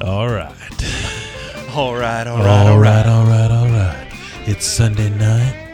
All right. All right, all right, All right, all right, all right. It's Sunday night.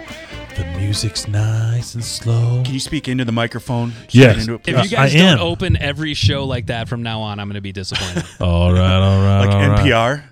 The music's nice and slow. Can you speak into the microphone? Yes. Into it, If you guys I don't am. open every show like that from now on, I'm going to be disappointed. All right, all right, like all right. NPR.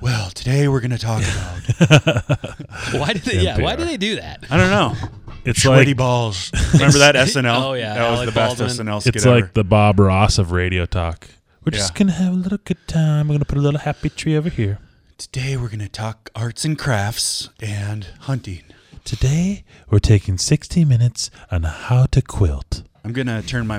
Well, today we're going to talk about. why did they? Yeah, why NPR. do they do that? I don't know. It's Sweaty like balls. Remember that SNL? Oh, yeah, that was Alec the best Baldwin. SNL skit it's ever. like the Bob Ross of radio talk. We're just gonna have a little good time. We're gonna put a little happy tree over here. Today we're going to talk arts and crafts and hunting. Today we're taking 60 minutes on how to quilt. I'm going to turn my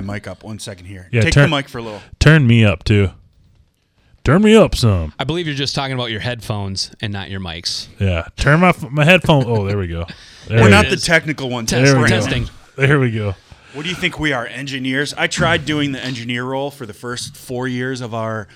mic up one second here. Yeah, Take turn- the mic for a little. Turn me up too. Turn me up some. I believe you're just talking about your headphones and not your mics. Yeah. Turn my my headphone. Oh, there we go. There We're we not go. the technical ones. Test- There we go. testing. There we go. What do you think we are, engineers? I tried doing the engineer role for the first four years of our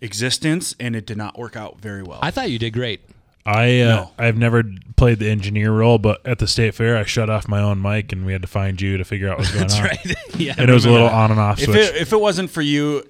existence, and it did not work out very well. I thought you did great. I uh, No. I've never played the engineer role, but at the state fair, I shut off my own mic, and we had to find you to figure out what's going That's on. right. yeah. And it was a little that. on and off if it, if it wasn't for you,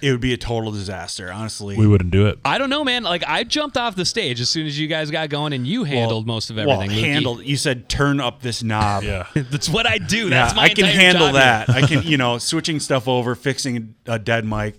it would be a total disaster, honestly. we wouldn't do it. I don't know, man. Like I jumped off the stage as soon as you guys got going, and you handled most of everything. Lukey. handled. You said turn up this knob. Yeah. That's what I do. Yeah, my I can handle job that. I can, you know, switching stuff over, fixing a dead mic.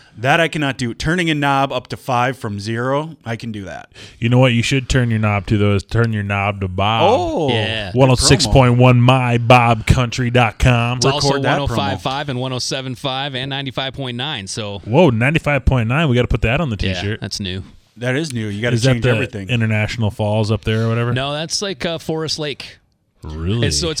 That I cannot do. Turning a knob up to five from zero, I can do that. You know what? You should turn your knob to though. Is turn your knob to Bob. Oh, Yeah. One hundred six point one mybobcountry.com. It's also Record that promo. 105.5 and 107.5 and 95.9. So Whoa, ninety five point nine. We got to put that on the T-shirt. Yeah, that's new. That is new. You got to Is that change the everything. International Falls up there or whatever? No, that's like uh, Forest Lake. Really. It's, so it's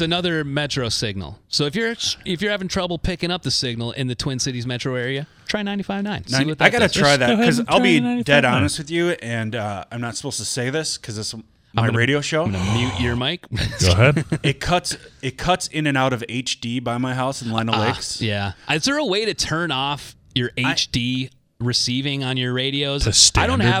another metro signal. So if you're if you're having trouble picking up the signal in the Twin Cities metro area, try 95.9. See Nine- what that I gotta does. try that because and I'll be dead honest with you, and uh, I'm not supposed to say this because it's my gonna- radio show. I'm gonna mute your mic. Go ahead. It cuts it cuts in and out of HD by my house in Lino Lakes. Ah, yeah. Is there a way to turn off your HD receiving on your radios? to I don't have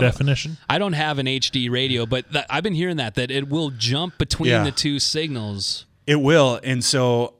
definition. I don't have an HD radio, but th- I've been hearing that that it will jump between Yeah. the two signals. It will, and so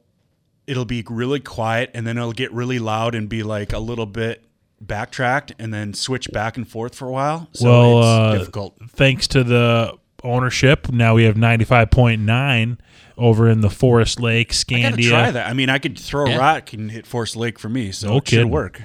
it'll be really quiet, and then it'll get really loud and be like a little bit backtracked, and then switch back and forth for a while. So well, it's uh, difficult. thanks to the ownership, now we have ninety five point nine over in the Forest Lake, I gotta Scandia. try that. I mean, I could throw a Yeah. rock and hit Forest Lake for me, so No it should work.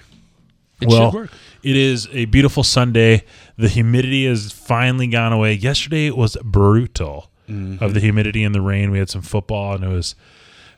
It well, should work. it is a beautiful Sunday. The humidity has finally gone away. Yesterday it was brutal Mm-hmm. of the humidity and the rain. We had some football and it was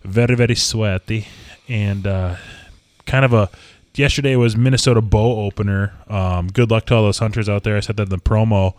very very sweaty and uh, kind of a. Yesterday was Minnesota bow opener. Um, good luck to all those hunters out there. I said that in the promo.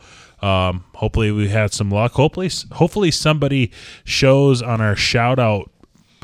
Um, hopefully we had some luck. Hopefully, hopefully somebody shows on our shout out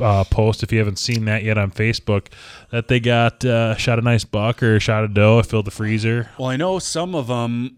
uh, post if you haven't seen that yet on Facebook that they got uh, shot a nice buck or shot a doe, filled the freezer. Well, I know some of them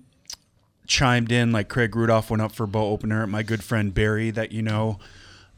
chimed in, like Craig Rudolph went up for bow opener. My good friend Barry, that you know,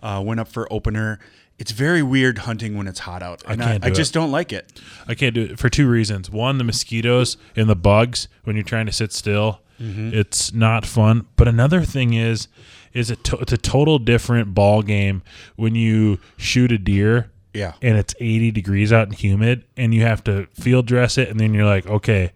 uh, went up for opener. It's very weird hunting when it's hot out, and I, can't I, do just don't like it. I can't do it for two reasons. One, the mosquitoes and the bugs when you're trying to sit still, Mm-hmm. it's not fun. But another thing is, is it to, it's a total different ball game when you shoot a deer Yeah, and it's 80 degrees out and humid and you have to field dress it and then you're like okay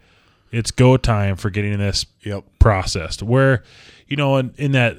it's go time for getting this Yep. processed where you know in, in that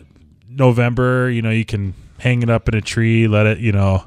november you know you can hang it up in a tree let it you know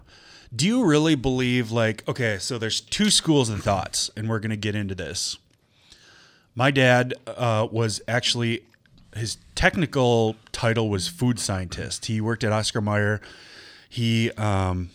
Do you really believe like okay, so there's two schools of thoughts, and we're gonna get into this. My dad uh, was actually his technical title was food scientist. He worked at Oscar Mayer. He um,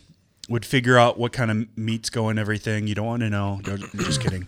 would figure out what kind of meats go in everything. You don't want to know. No, just kidding.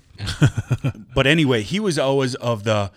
but anyway, he was always of the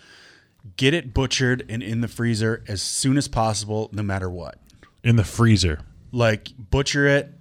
get it butchered and in the freezer as soon as possible, no matter what in the freezer like butcher it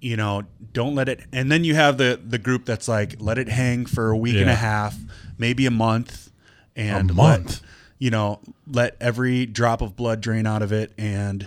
you know don't let it and then you have the the group that's like let it hang for a week and a half maybe a month and A let- month? you know let every drop of blood drain out of it and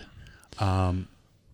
um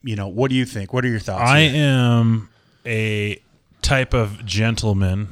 you know what do you think what are your thoughts i here? am a type of gentleman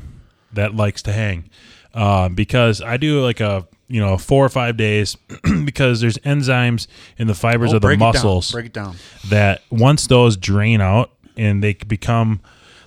that likes to hang um, because i do like a you know four or five days because there's enzymes in the fibers Oh, of the muscles it break it down that once those drain out and they become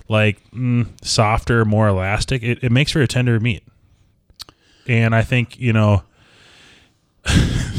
like mm, softer, more elastic, it, it makes for a tender meat. And I think, you know,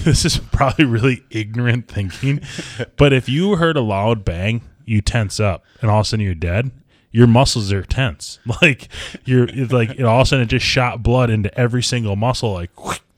this is probably really ignorant thinking, but if you heard a loud bang, you tense up and all of a sudden you're dead. Your muscles are tense. Like you're it's like it all of a sudden it just shot blood into every single muscle like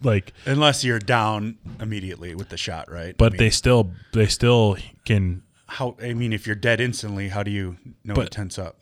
like Unless you're down immediately with the shot, right? but I mean, they still they still can how I mean, if you're dead instantly, how do you know But- to tense up?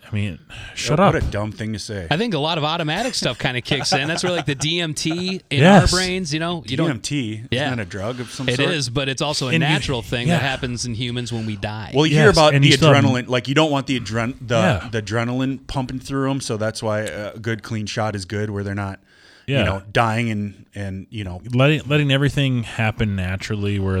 I mean, shut what up. What a dumb thing to say. I think a lot of automatic stuff kind of kicks in. That's where like the DMT in Yes. our brains, you know, you don't. DMT, Yeah. isn't that a drug of some It sort? is, but it's also a And you- natural thing yeah. that happens in humans when we die. Well, you hear about the you have- adrenaline. Like you don't want the adren- the Yeah. the adrenaline pumping through them, so that's why a good clean shot is good, where they're not, Yeah. you know, dying and and you know, letting letting everything happen naturally where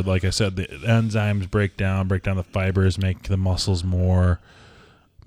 like i said the enzymes break down break down the fibers make the muscles more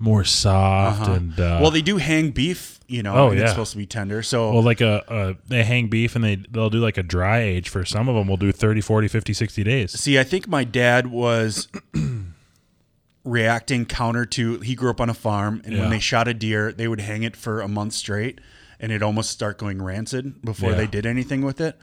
more soft and uh, well, they do hang beef, you know, Oh, yeah. it's supposed to be tender. So well like a, a they hang beef and they they'll do like a dry age for some of them we'll do 30 40 50 60 days See, I think my dad was reacting counter to he grew up on a farm and Yeah. when they shot a deer, they would hang it for a month straight and it'd almost start going rancid before Yeah. they did anything with it.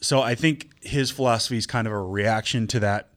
So I think his philosophy is kind of a reaction to that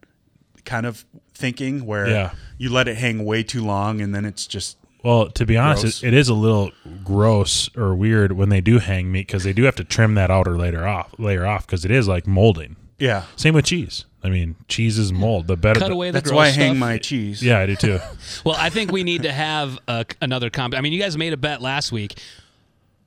kind of thinking where Yeah. you let it hang way too long and then it's just well to be honest it, it is a little gross or weird when they do hang meat because they do have to trim that outer layer off layer off because it is like molding yeah. same with cheese i mean cheese is mold the better Cut the- away the That's gross why I hang my cheese. yeah i do too Well, I think we need to have a, another comp. I mean, you guys made a bet last week.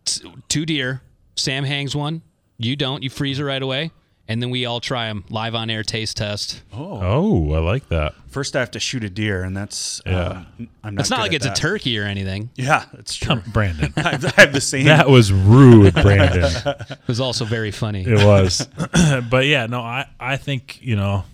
T- Two deer. Sam hangs one. You don't. You freeze it right away, and then we all try them live on air taste test. oh i like that First I have to shoot a deer and that's Yeah. um, I'm not It's not like it's that. a turkey or anything. Yeah, that's true. Come, brandon I have the same That was rude, Brandon. It was also very funny. it was. but yeah, no, I, I think, you know,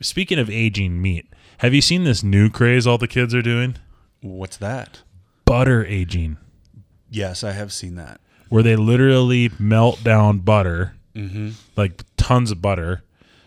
speaking of aging meat, have you seen this new craze all the kids are doing? What's that? Butter aging, Yes, I have seen that. where they literally melt down butter, Mm-hmm. like tons of butter,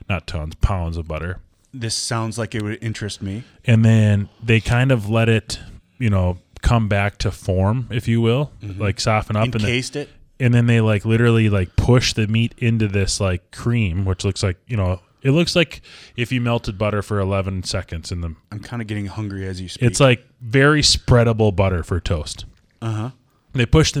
not tons, pounds of butter. This sounds like it would interest me. And then they kind of let it, you know, come back to form, if you will, like soften up. And then, it. and then they like literally like push the meat into this like cream, which looks like you know it looks like if you melted butter for 11 seconds in the. I'm kind of getting hungry as you speak. It's like very spreadable butter for toast. uh huh. They push the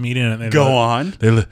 meat in and they Go on. They li-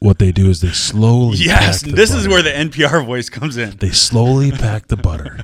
what they do is they slowly Yes, pack the this is where the NPR voice comes in. they slowly pack the butter,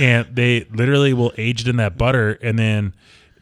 and they literally will age it in that butter, and then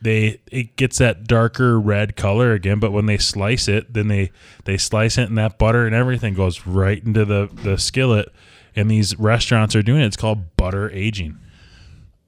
they it gets that darker red color again. But when they slice it, then they they slice it, and that butter and everything goes right into the the skillet. And these restaurants are doing it. It's called butter aging.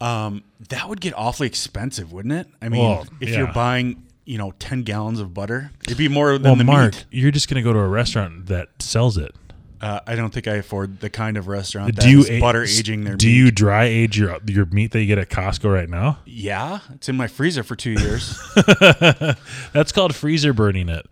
Um, that would get awfully expensive, wouldn't it? I mean, Well, if yeah. you're buying, you know, 10 gallons of butter, it'd be more than Well, the Mark, meat. you're just gonna go to a restaurant that sells it. Uh, I don't think I afford the kind of restaurant do you that's a- butter aging their Do meat. you dry age your your meat that you get at Costco right now? Yeah, it's in my freezer for two years. That's called freezer burning it,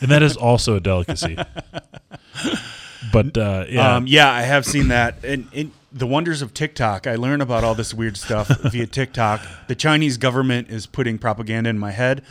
and that is also a delicacy. But uh, yeah, Um, yeah, I have seen that. And, and the wonders of TikTok, I learn about all this weird stuff via TikTok. The Chinese government is putting propaganda in my head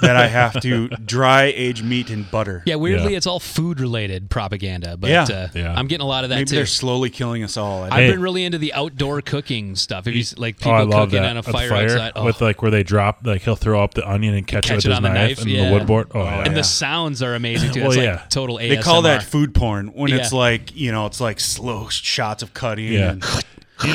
that I have to dry age meat in butter. Yeah, weirdly, Yeah. it's all food related propaganda, but Yeah. uh, Yeah. I'm getting a lot of that Maybe too. they're slowly killing us all. I I've Hey. been really into the outdoor cooking stuff. If you like oh, people I love cooking that on a At the fire, outside, oh. with like where they drop like he'll throw up the onion and catch, Catch it it with on his the knife, knife, and yeah. the wood board. Oh, yeah. and the sounds are amazing too. Well, It's like yeah. total ASMR. They call that food porn when it's like you know it's like slow shots of cutting. Yeah. And, you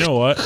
know what?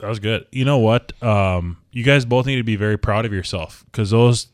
That was good. You know what? Um, you guys both need to be very proud of yourself because those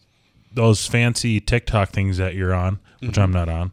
those fancy TikTok things that you're on, which Mm-hmm. I'm not on,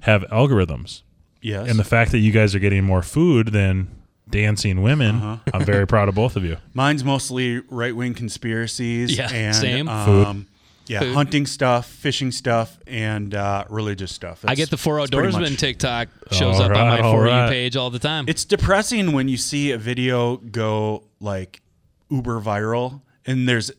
have algorithms. yes. And the fact that you guys are getting more food than dancing women, Uh-huh. I'm very proud of both of you. Mine's mostly right wing conspiracies. Yeah, and, same. Um, yeah, Food. hunting stuff, fishing stuff, and uh, religious stuff. I get the four That's pretty outdoorsmen TikTok shows All up on my right, all for you right. page all the time. It's depressing when you see a video go like uber viral and there's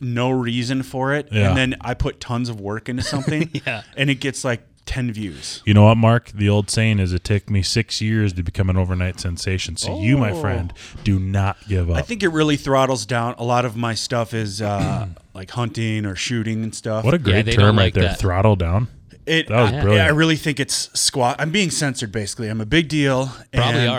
no reason for it, Yeah. and then I put tons of work into something, Yeah. and it gets like ten views. You know what, Mark? The old saying is it took me six years to become an overnight sensation. So you, my Oh. friend, do not give up. I think it really throttles down. A lot of my stuff is uh, like hunting or shooting and stuff. what a great they term don't right like there. that. Throttle down. It, That was I, brilliant. I really think it's squat. I'm being censored, basically. I'm a big deal, Probably and are.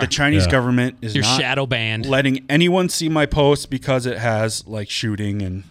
the Chinese Yeah. government is You're not shadow banned. letting anyone see my post because it has like shooting and.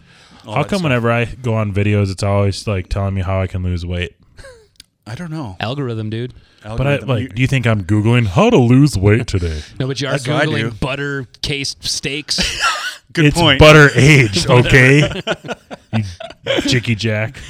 All How that come stuff. whenever I go on videos, it's always like telling me how I can lose weight? I don't know. Algorithm, dude. But I Algorithm. like. Do you think I'm googling how to lose weight today? No, but you are That's what I do. googling butter cased steaks. good it's point. butter aged, okay? you chicky jack.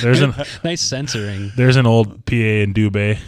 There's an nice censoring. there's an old PA in Dubai.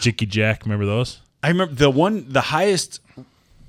Jicky Jack, remember those? I remember the one, the highest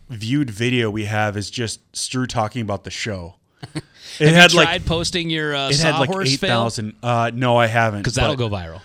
viewed video we have is just Stu talking about the show. It Have had you like tried posting your uh, it had like sawhorse fail? thousand. Uh, no, I haven't. Because that'll but, go viral.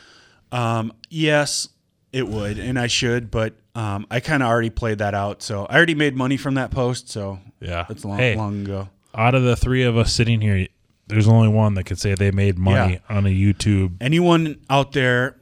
Um, yes, it would, and I should, but um, I kind of already played that out. So I already made money from that post. So Yeah. it's long, Hey. long ago. Out of the three of us sitting here, there's only one that could say they made money Yeah. on a YouTube. Anyone out there,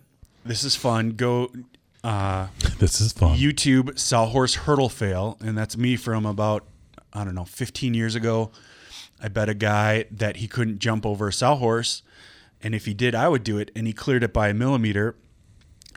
this is fun. Go uh, This is fun. YouTube Sawhorse Hurdle Fail, and that's me from about I don't know 15 years ago. I bet a guy that he couldn't jump over a sawhorse, and if he did, I would do it, and he cleared it by a millimeter.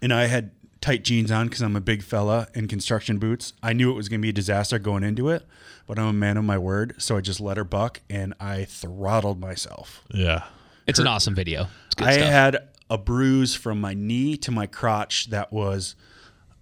And I had tight jeans on because I'm a big fella and construction boots. I knew it was going to be a disaster going into it, but I'm a man of my word, so I just let her buck, and I throttled myself. yeah. It's an awesome video. It's good I stuff. had a bruise from my knee to my crotch that was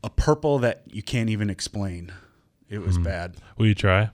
a purple that you can't even explain. It was hmm. bad. Will you try?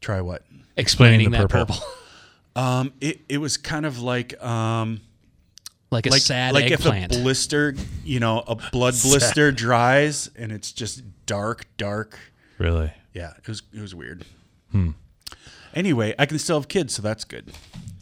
Try what? Explaining that purple. purple. Um, it, it was kind of like um, like a like sad like eggplant. if a blister, you know, a blood blister dries and it's just dark, dark. Really? Yeah, it was it was weird. Hmm. Anyway, I can still have kids, so that's good.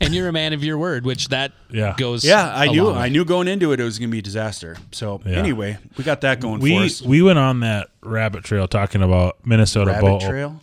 and you're a man of your word, which that Yeah. goes. Yeah, I knew. I knew going into it it was going to be a disaster. So Yeah. anyway, we got that going for We us. we went on that rabbit trail talking about Minnesota Rabbit trail.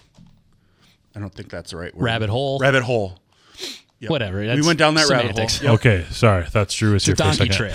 I don't think that's the right word. Rabbit hole. Rabbit hole. Yep. Whatever. we that's went down that rabbit semantics. hole. Yep. Okay, sorry. That's Drew was It's a here for a donkey second.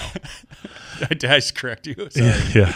trail. Did I correct you? Sorry. yeah.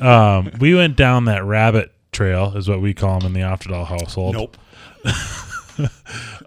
Um, we went down that rabbit trail, is what we call them in the Afterdahl household. Nope.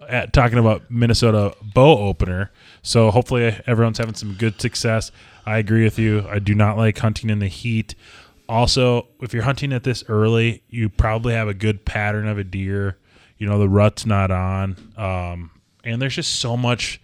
At, talking about Minnesota bow opener. So hopefully everyone's having some good success. I agree with you. I do not like hunting in the heat. Also, if you're hunting at this early, you probably have a good pattern of a deer. You know the rut's not on, um, and there's just so much.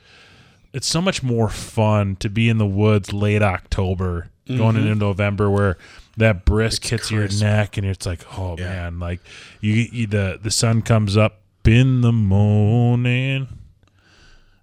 It's so much more fun to be in the woods late October, going into November, where that brisk hits your neck, and it's like, oh Yeah. man, like you, you the the sun comes up in the morning.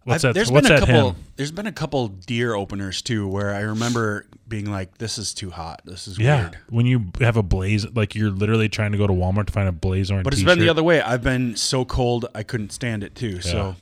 What's I've- that? There's what's been a that couple. hymn? There's been a couple deer openers too, where I remember being like, "This is too hot. This is Yeah, weird." when you have a blaze, like you're literally trying to go to Walmart to find a blaze orange. But it's t-shirt. been the other way. I've been so cold I couldn't stand it too. So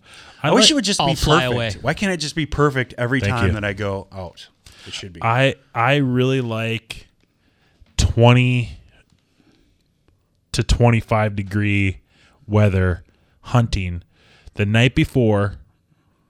I I, wish like- it would just I'll be fly perfect. away. Why can't it just be perfect every Thank time you. that I go out? It should be. I I really like twenty to twenty five degree weather hunting the night before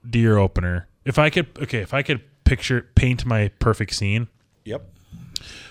deer opener. If I could, okay, if I could picture paint my perfect scene, yep.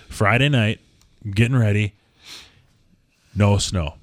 Friday night, getting ready. No snow.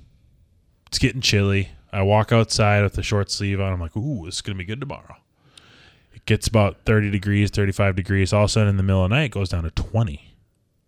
It's getting chilly. I walk outside with the short sleeve on. I'm like, ooh, it's gonna be good tomorrow. It gets about 30 degrees, 35 degrees. All of a sudden, in the middle of the night, it goes down to 20.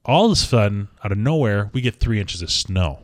All of a sudden, out of nowhere, we get three inches of snow.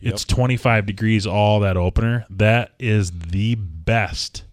It's 25 degrees all that opener. That is the best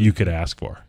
you could ask for.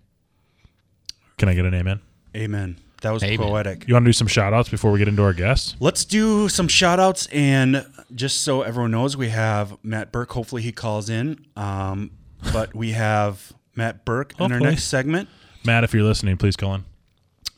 Can I get an amen? Amen. That was Amen. poetic. You want to do some shout outs before we get into our guests? Let's do some shout outs. And just so everyone knows, we have Matt Burke. Hopefully, he calls in. Um, but we have Matt Burke in our Hopefully. next segment. Matt, if you're listening, please call in.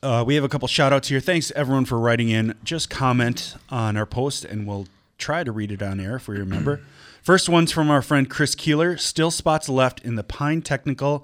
Uh, we have a couple shout outs here. Thanks everyone for writing in. Just comment on our post and we'll try to read it on air if we remember. First one's from our friend Chris Keeler. Still spots left in the Pine Technical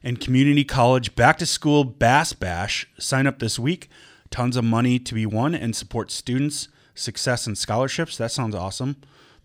and Community College Back to School Bass Bash. Sign up this week. Tons of money to be won and support students' success and scholarships. That sounds awesome.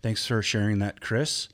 Thanks for sharing that, Chris.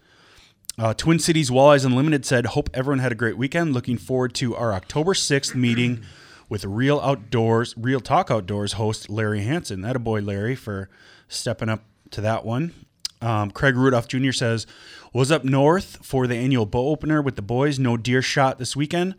Uh, Twin Cities Walleyes Unlimited said, Hope everyone had a great weekend. Looking forward to our October 6th meeting with Real Outdoors, Real Talk Outdoors host Larry Hansen. That a boy, Larry, for stepping up to that one. Um, Craig Rudolph Jr. says, Was up north for the annual bow opener with the boys. No deer shot this weekend,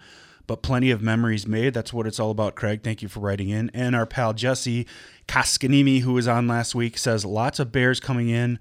but plenty of memories made. That's what it's all about, Craig. Thank you for writing in. And our pal Jesse Kaskanimi, who was on last week, says lots of bears coming in.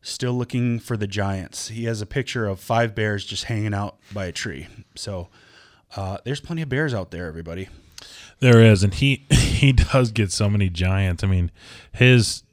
Still looking for the Giants. He has a picture of five bears just hanging out by a tree. So uh, there's plenty of bears out there, everybody. There is, and he he does get so many giants. I mean, his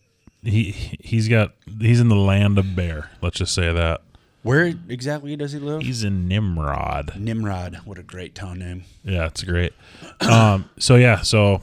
he he's got he's in the land of bear. Let's just say that Where exactly does he live? he's in Nimrod. Nimrod. What a great town name. Yeah, it's great. Um, so yeah, so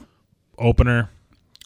opener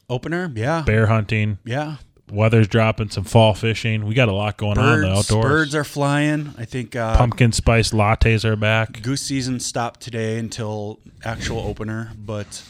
Opener? Yeah. bear hunting. Yeah. Weather's dropping. Some fall fishing. We got a lot going on in the outdoors. birds are flying. I think uh, Pumpkin spice lattes are back. goose season stopped today until actual opener, but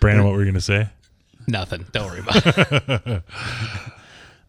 Brandon, what were you gonna say? Nothing. Don't worry about it.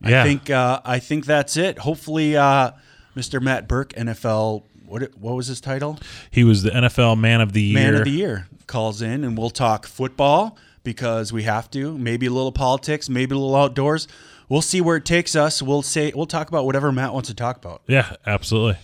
Yeah, I think uh, I think that's it. Hopefully, uh, Mr. Matt Burke, NFL, what what was his title? he was the NFL Man of the Year. Man of the Year calls in, and we'll talk football because we have to. Maybe a little politics, maybe a little outdoors. We'll see where it takes us. We'll say we'll talk about whatever Matt wants to talk about. Yeah, absolutely.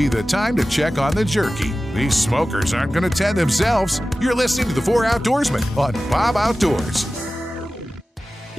Be the time to check on the jerky. These smokers aren't going to tend themselves. You're listening to the Four Outdoorsmen on Bob Outdoors.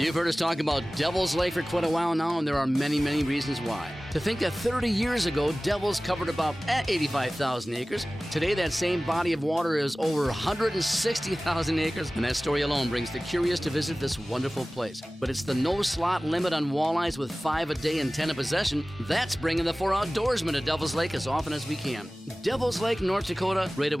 You've heard us talk about Devil's Lake for quite a while now, and there are many, many reasons why. To think that 30 years ago, Devil's covered about eh, at 85,000 acres. Today, that same body of water is over 160,000 acres, and that story alone brings the curious to visit this wonderful place. But it's the no slot limit on walleyes with five a day and 10 a possession. That's bringing the four outdoorsmen to Devil's Lake as often as we can. Devil's Lake, North Dakota, rated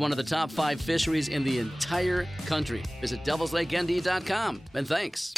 one of the top five fisheries in the entire country. Visit devilslakend.com, and thanks.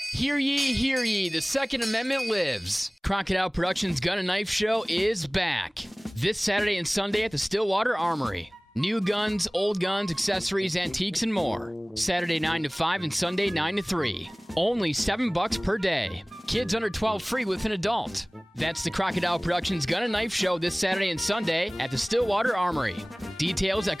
Hear ye, hear ye, the Second Amendment lives. Crocodile Productions Gun and Knife Show is back. This Saturday and Sunday at the Stillwater Armory. New guns, old guns, accessories, antiques, and more. Saturday 9 to 5 and Sunday 9 to 3. Only 7 bucks per day. Kids under 12 free with an adult. That's the Crocodile Productions Gun and Knife Show this Saturday and Sunday at the Stillwater Armory. Details at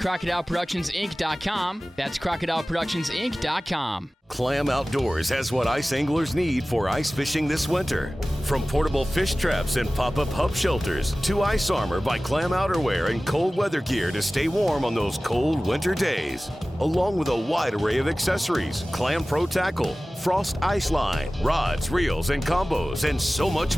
crocodileproductionsinc.com. That's crocodileproductionsinc.com. Clam Outdoors has what ice anglers need for ice fishing this winter. From portable fish traps and pop up hub shelters to ice armor by Clam Outerwear and cold weather gear to stay warm on those cold winter days. Along with a wide array of accessories Clam Pro Tackle, Frost Ice Line, rods, reels, and combos, and so much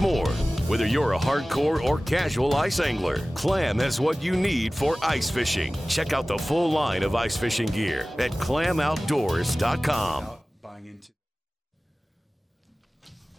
more. Whether you're a hardcore or casual ice angler, Clam has what you need for ice fishing. Check out the full line of ice fishing gear at clamoutdoors.com. Buying into.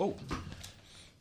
Oh,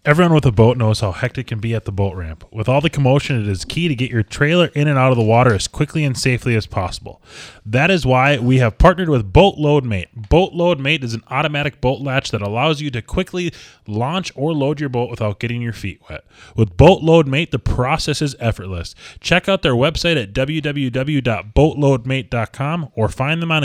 Everyone with a boat knows how hectic it can be at the boat ramp. With all the commotion, it is key to get your trailer in and out of the water as quickly and safely as possible. That is why we have partnered with Boat Load Mate. Boat Load Mate is an automatic boat latch that allows you to quickly launch or load your boat without getting your feet wet. With Boat Load Mate, the process is effortless. Check out their website at www.boatloadmate.com or find them on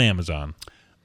Amazon.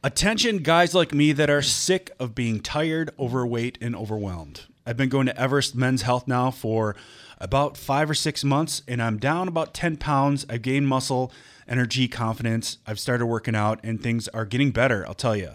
Attention, guys like me that are sick of being tired, overweight, and overwhelmed. I've been going to Everest Men's Health now for about five or six months, and I'm down about 10 pounds. I've gained muscle, energy, confidence. I've started working out, and things are getting better, I'll tell you.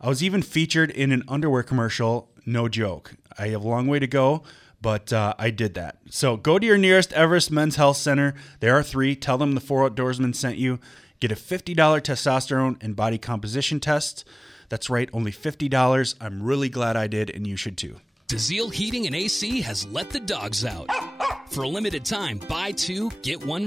I was even featured in an underwear commercial, no joke. I have a long way to go, but uh, I did that. So go to your nearest Everest Men's Health Center. There are three. Tell them the Four Outdoorsmen sent you. Get a $50 testosterone and body composition test. That's right, only $50. I'm really glad I did, and you should too. DeZiel Heating and AC has let the dogs out. For a limited time, buy two, get one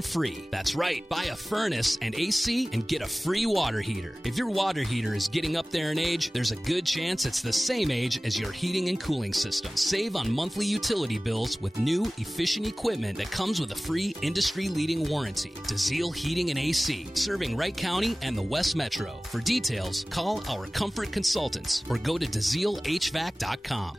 free. That's right, buy a furnace and AC and get a free water heater. If your water heater is getting up there in age, there's a good chance it's the same age as your heating and cooling system. Save on monthly utility bills with new, efficient equipment that comes with a free industry leading warranty. DeZiel Heating and AC, serving Wright County and the West Metro. For details, call our comfort consultants or go to DeZielHVAC.com.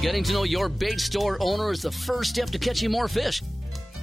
Getting to know your bait store owner is the first step to catching more fish.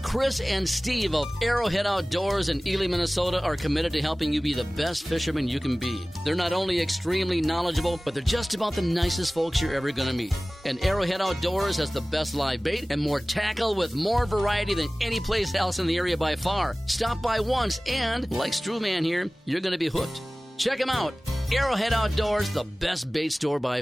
Chris and Steve of Arrowhead Outdoors in Ely, Minnesota are committed to helping you be the best fisherman you can be. They're not only extremely knowledgeable, but they're just about the nicest folks you're ever going to meet. And Arrowhead Outdoors has the best live bait and more tackle with more variety than any place else in the area by far. Stop by once and, like Strewman here, you're going to be hooked. Check them out. Arrowhead Outdoors, the best bait store by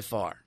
far.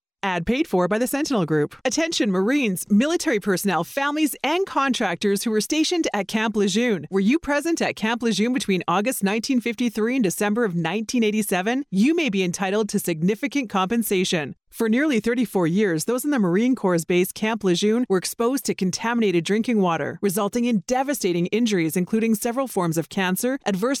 Ad paid for by the Sentinel Group. Attention Marines, military personnel, families, and contractors who were stationed at Camp Lejeune. Were you present at Camp Lejeune between August 1953 and December of 1987? You may be entitled to significant compensation. For nearly 34 years, those in the Marine Corps base Camp Lejeune were exposed to contaminated drinking water, resulting in devastating injuries, including several forms of cancer, adverse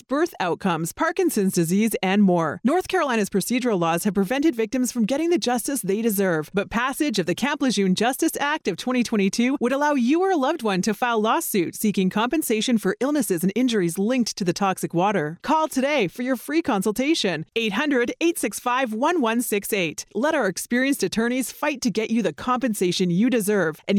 birth outcomes, Parkinson's disease, and more. North Carolina's procedural laws have prevented victims from getting the justice they deserve, but passage of the Camp Lejeune Justice Act of 2022 would allow you or a loved one to file lawsuit seeking compensation for illnesses and injuries linked to the toxic water. Call today for your free consultation. 800 865 1168. Let our experienced attorneys fight to get you the compensation you deserve, and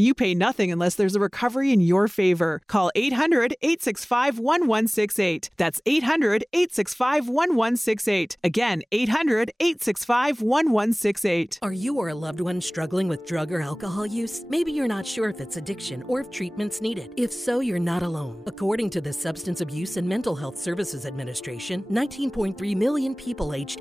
you pay nothing unless there's a recovery in your favor. Call 800 865 1168. That's 800 865 1168. Again, 800 865 1168. Are you or a loved one struggling with drug or alcohol use? Maybe you're not sure if it's addiction or if treatment's needed. If so, you're not alone. According to the Substance Abuse and Mental Health Services Administration, 19.3 million people aged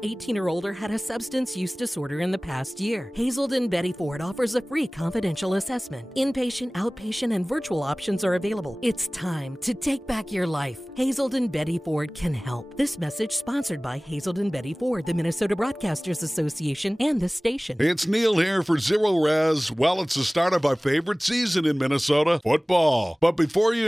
18 or older had a substance use disorder in the past year. Hazelden Betty Ford offers a free confidential assessment. Inpatient, outpatient, and virtual options are available. It's time to take back your life. Hazelden Betty Ford can help. This message sponsored by Hazelden Betty Ford, the Minnesota Broadcasters Association, and this station. It's Neil here for Zerorez. Well, it's the start of our favorite season in Minnesota football. But before you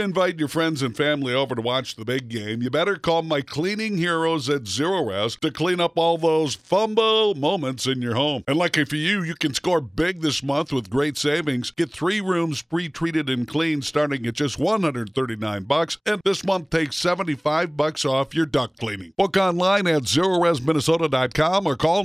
invite your friends and family over to watch the big game, you better call my cleaning heroes at Zerorez to clean up all those fumble moments in your home. And lucky for you, you can score big this month with great savings. Get three rooms pre-treated and cleaned starting at just 139 bucks, and this month take 75 bucks off your duct cleaning. Book online at zerorezminnesota.com or call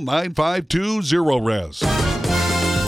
952-ZERO-RES.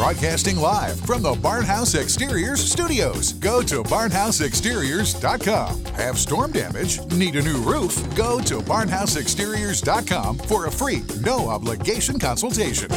Broadcasting live from the Barnhouse Exteriors studios. Go to barnhouseexteriors.com. Have storm damage? Need a new roof? Go to barnhouseexteriors.com for a free, no obligation consultation.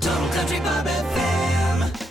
Total Country Bob FM.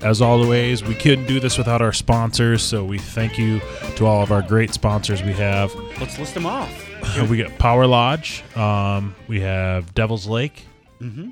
As always, we couldn't do this without our sponsors, so we thank you to all of our great sponsors we have. Let's list them off. we got Power Lodge, um, we have Devil's Lake, Mm-hmm.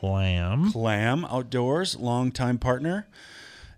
Clam, Clam Outdoors, longtime partner.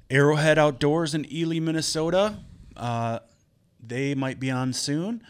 Arrowhead Outdoors in Ely, Minnesota. Uh, they might be on soon.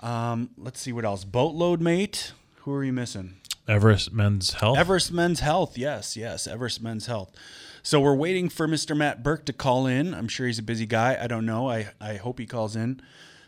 Um, let's see what else. Boatload Mate. Who are you missing? Everest Men's Health. Everest Men's Health. Yes, yes, Everest Men's Health. So we're waiting for Mr. Matt Burke to call in. I'm sure he's a busy guy. I don't know. I, I hope he calls in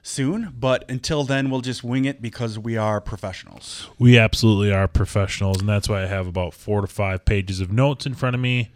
soon. But until then, we'll just wing it because we are professionals. We absolutely are professionals, and that's why I have about four to five pages of notes in front of me.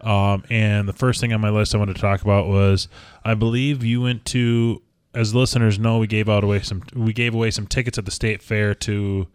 Um, and the first thing on my list I wanted to talk about was I believe you went to, as listeners know, we gave out away some we gave away some tickets at the state fair to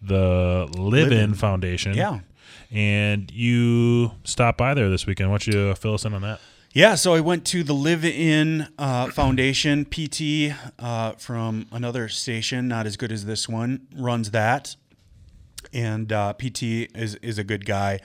the Live In. Foundation. Yeah. And you stopped by there this weekend. Why don't you fill us in on that? Yeah, so I went to the Live In uh, Foundation. PT uh, from another station, not as good as this one, runs that. And uh, PT is, is a good guy.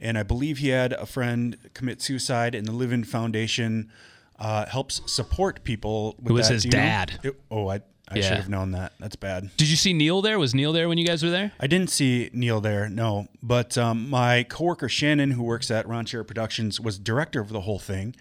And I believe he had a friend commit suicide, and the Live In Foundation uh, helps support people. With It was that. his Do you know? dad. It- oh, I, I Yeah. should have known that. That's bad. Did you see Neil there? Was Neil there when you guys were there? I didn't see Neil there, no. But um, my coworker Shannon, who works at Ranchero Productions, was director of the whole thing.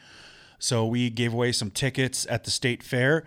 So we gave away some tickets at the state fair,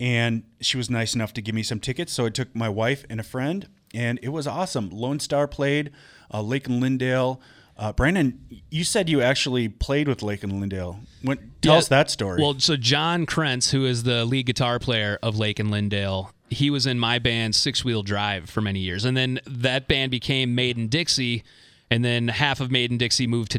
and she was nice enough to give me some tickets. So I took my wife and a friend, and it was awesome. Lonestar played, uh, Lake and Lindale. Uh, Brandon, you said you actually played with Lake and Lindale. When, tell Yeah. us that story. Well, so John Krentz, who is the lead guitar player of Lake and Lindale, he was in my band Six Wheel Drive for many years, and then that band became Maiden Dixie, and then half of Maiden Dixie moved to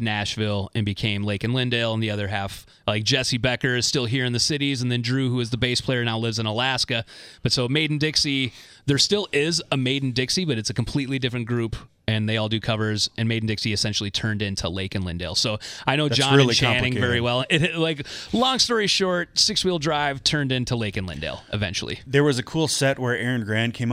Nashville and became Lake and Lindale, and the other half, like Jesse Becker, is still here in the cities, and then Drew, who is the bass player, now lives in Alaska. But so Maiden Dixie, there still is a Maiden Dixie, but it's a completely different group and they all do covers. And Maiden Dixie essentially turned into Lake and Lindale. So I know That's John really and Channing very well. It, it- like long story short, six wheel drive turned into Lake and Lindale eventually. There was a cool set where Erin Grand came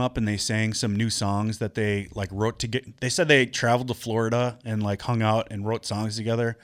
up and they sang some new songs that they like wrote to get. They said they traveled to Florida and like hung out and wrote songs together,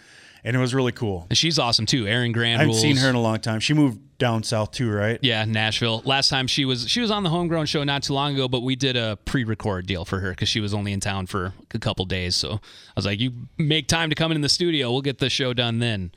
and it was really cool. And she's awesome too. Erin Grand. I haven't seen her in a long time. She moved down south too, right? Yeah, Nashville. Last time she was she was on the homegrown show not too long ago, but we did a pre-record deal for her because she was only in town for a couple days. So I was like, "You make time to come in the studio. We'll get the show done then."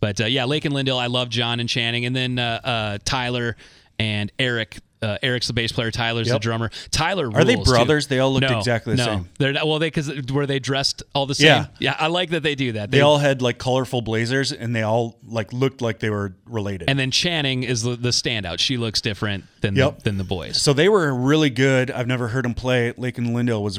But uh, yeah, Lake and Lindale. I love John and Channing, and then uh, uh, Tyler and Eric. Uh, Eric's the bass player. Tyler's the drummer. Tyler Are they rules, too. brothers? They all looked No, exactly the no. same. They're not, well, they because were they dressed all the same? Yeah. yeah. I like that they do that. They all had like colorful blazers, and they all like looked like they were related. and then Channing is the, the standout. She looks different than Yep. the, than the boys. so they were really good. I've never heard them play. Lake and Lindale was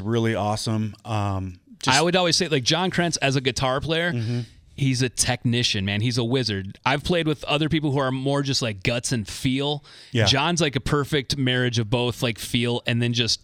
really awesome. Um, just, I would always say like John Krentz as a guitar player, Mm-hmm. He's a technician, man. He's a wizard. I've played with other people who are more just like guts and feel. Yeah. John's like a perfect marriage of both like feel and then just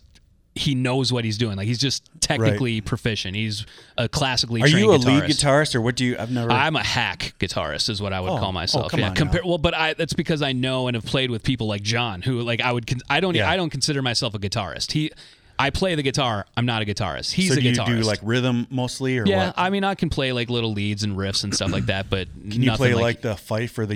he knows what he's doing. Like he's just technically proficient. He's a classically are you a guitarist. lead guitarist or what do you? I've never. I'm a hack guitarist, is what I would Oh, call oh, myself. come yeah, on compare now. well, but I that's because I know and have played with people like John, who like I would con- I don't Yeah. I don't consider myself a guitarist. He I play the guitar. I'm not a guitarist. He's so a do you guitarist. do like rhythm mostly or yeah, what? I mean I can play like little leads and riffs and stuff like that, but Can you play like, the fife or the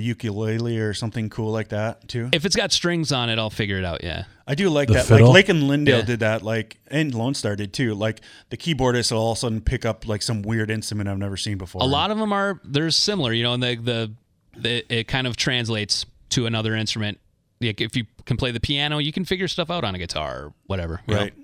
ukulele or something cool like that too? if it's got strings on it, I'll figure it out. Yeah. I do like The that. fiddle? Like Lake and Lindale Yeah. did that. Like and Lonestar did too. Like the keyboardist will all of a sudden pick up like some weird instrument I've never seen before. A lot of them are they're similar, you know, and the the, the it kind of translates to another instrument. Like if you can play the piano, you can figure stuff out on a guitar or whatever. Right. know?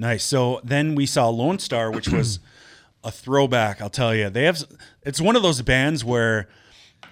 Right. Nice. So then we saw Lonestar, which was a throwback. I'll tell you, they have. It's one of those bands where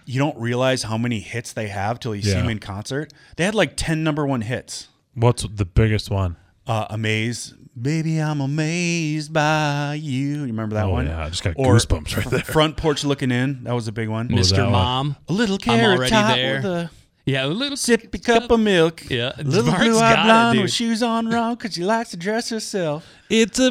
you don't realize how many hits they have till you see Yeah. them in concert. They had like ten number one hits. What's the biggest one? Uh, Amaze, baby, I'm amazed by you. You remember that Oh, one? yeah, I just got Or goosebumps right there. Front porch looking in. That was a big one. was that Mr. one? Mom. A little I'm carrot already top there. with a Yeah, a little sippy cup of milk. Yeah, little Mark's blue eyed got it, blonde with shoes on wrong because she likes to dress herself. It's a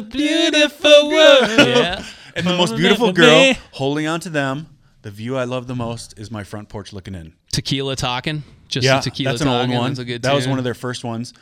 beautiful world. Yeah. And the most beautiful girl holding on to them. The view I love the most is my front porch looking in. Tequila talking. Just yeah, tequila that's an old one. That's a good that was one of their first ones.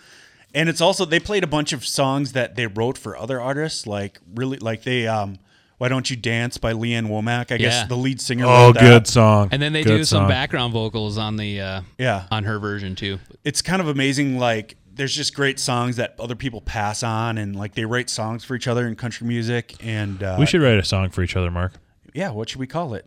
And it's also they played a bunch of songs that they wrote for other artists, like really like they um Why Don't You Dance by Lee Ann Womack. I Yeah. guess the lead singer Oh, wrote that. good song. And then they Good do some song. background vocals on the uh, Yeah. on her version too. It's kind of amazing like there's just great songs that other people pass on and like they write songs for each other in country music and uh, We should write a song for each other, Mark. yeah, what should we call it?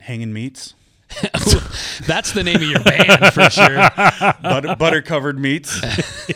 Hanging Meats? That's the name of your band for sure. Butter, butter covered meats.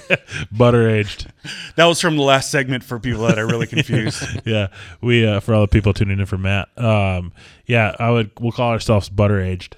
Butter aged. That was from the last segment for people that are really confused. yeah, we uh, for all the people tuning in for Matt. Um, yeah, I would. We'll call ourselves butter aged.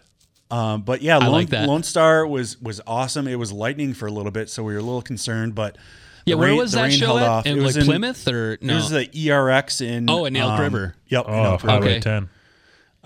Um, but yeah, Lone, like. Lonestar was was awesome. It was lightning for a little bit, so we were a little concerned. But Yeah, the where rain- was that show at? off. It was like Plymouth or It was the ERX in Oh, in Elk um, River. Yep, in Oh, Elk River. Highway Okay. ten.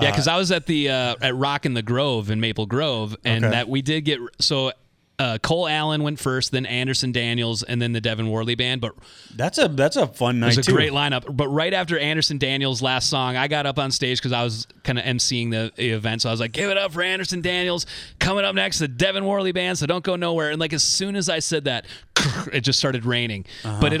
Yeah, because I was at the uh, at Rock in the Grove in Maple Grove, and Okay. that we did get so. Uh, Cole Allen went first, then Anderson Daniels, and then the Devin Worley band. But That's a that's a fun it night was a too. great lineup. But right after Anderson Daniels' last song, I got up on stage because I was kind of emceeing the, the event. So I was like, "Give it up for Anderson Daniels!" Coming up next, the Devin Worley band. So don't go nowhere. And like as soon as I said that, it just started raining. Uh-huh. But it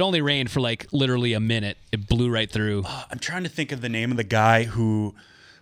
only rained for like literally a minute. It blew right through. I'm trying to think of the name of the guy who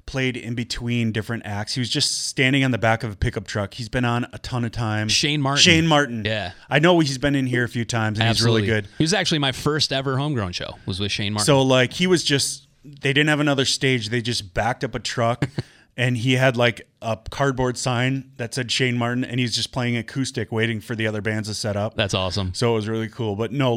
played in between different acts. He was just standing on the back of a pickup truck. He's been on a ton of times. Shane Martin. Shane Martin. Yeah. I know he's been in here a few times and Absolutely. he's really good. He was actually my first ever homegrown show. Was with Shane Martin. So like he was just they didn't have another stage. They just backed up a truck and he had like a cardboard sign that said Shane Martin and he's just playing acoustic waiting for the other bands to set up. That's awesome. So it was really cool. But no,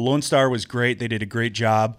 Lonestar was great. They did a great job.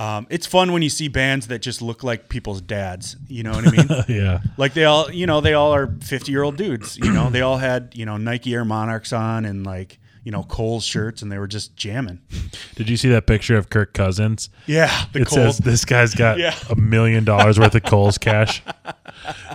Um, it's fun when you see bands that just look like people's dads. You know what I mean? Yeah. like they all, you know, they all are 50 year old dudes. You know, they all had, you know, Nike Air Monarchs on and like, you know, Kohl's shirts and they were just jamming. Did you see that picture of Kirk Cousins? Yeah. It says this guy's got Yeah. a million dollars worth of Kohl's cash.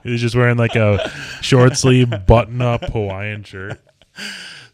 He's just wearing like a short sleeve button up Hawaiian shirt.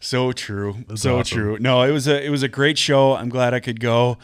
So true. so awesome. true. No, it was a it was a great show. I'm glad I could go.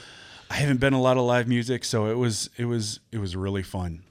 I haven't been a lot of live music, so it was it was it was really fun.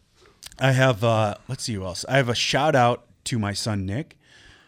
I have uh, let's see who else. I have a shout out to my son Nick,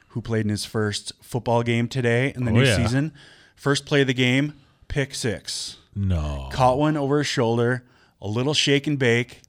who played in his first football game today in the Oh, new yeah. season. First play of the game, pick six. No. Caught one over his shoulder, a little shake and bake,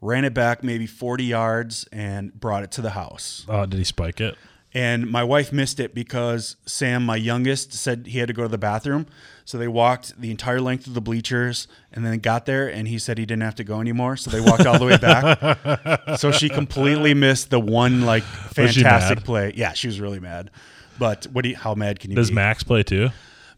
ran it back maybe 40 yards, and brought it to the house. Oh, did he spike it? And my wife missed it because Sam, my youngest, said he had to go to the bathroom. So they walked the entire length of the bleachers and then got there and he said he didn't have to go anymore. So they walked all the way back. so she completely missed the one like fantastic play. Yeah, she was really mad. But what do you, how mad can you Does be? Max play too?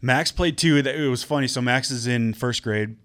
Max played too. It was funny. So Max is in first grade,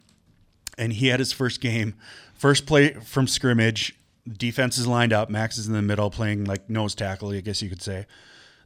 and he had his first game, first play from scrimmage. Defense is lined up. Max is in the middle playing like nose tackle, I guess you could say.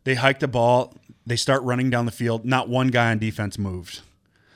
They hike the ball. They start running down the field. Not one guy on defense moved.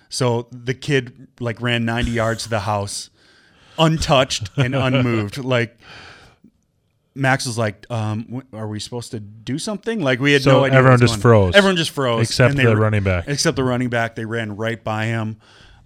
So the kid like ran 90 yards to the house, untouched and unmoved. Like Max was like, um, "Are we supposed to do something?" Like we had So no idea. everyone just froze. Everyone just froze, Except they the running back. Except the running back, they ran right by him.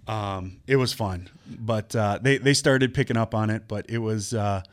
Um, it was fun, but uh, they they started picking up on it. But it was uh,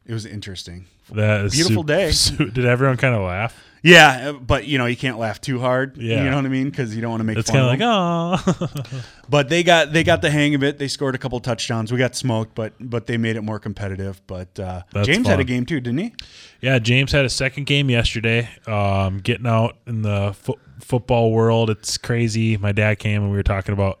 it was interesting. That is beautiful sup- day. su- Did everyone kind of laugh? Yeah, uh, but you know you can't laugh too hard. Yeah. you know what I mean because you don't want to make. It's fun kind of like, oh. But they got they got the hang of it. They scored a couple touchdowns. We got smoked, but but they made it more competitive. But uh, James had a game too, didn't he? Yeah, James had a second game yesterday. Um, getting out in the fo- football world, it's crazy. My dad came and we were talking about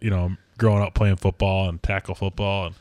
you know growing up playing football and tackle football and.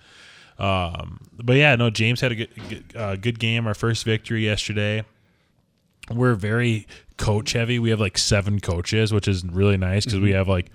Um, but yeah, no, James had a good, good, uh, good game. Our first victory yesterday. We're very coach heavy. We have like seven coaches, which is really nice because we Mhm. have like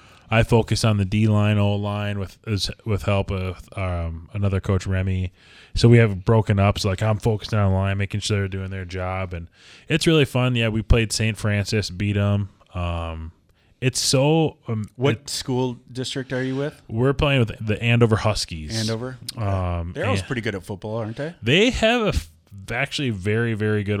I focus on the D line, O line with with help of um, another coach Remy. So we have broken up. So like I'm focusing on the line, making sure they're doing their job, and it's really fun. Yeah, we played St. Francis, beat them. Um, it's so um, What it- school district are you with? we're playing with the Andover Huskies. Andover. Um, They're always pretty good at football, aren't they? they have a f- actually very very good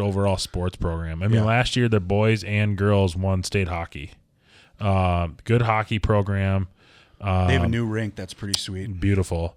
overall sports program. I mean, Yeah. last year the boys and girls won state hockey. Um, good hockey program. Um, They have a new rink that's pretty sweet. beautiful.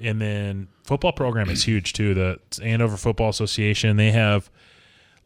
And then football program is huge too. The Andover Football Association they have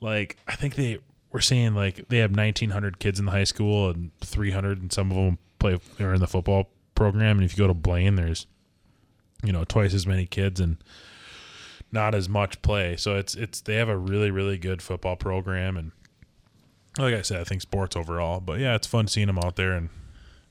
like I think they were seeing like they have 1900 kids in the high school and 300 and some of them play are in the football program and if you go to Blaine there's you know twice as many kids and not as much play. So it's it's they have a really really good football program and like I said I think sports overall. But yeah, it's fun seeing them out there and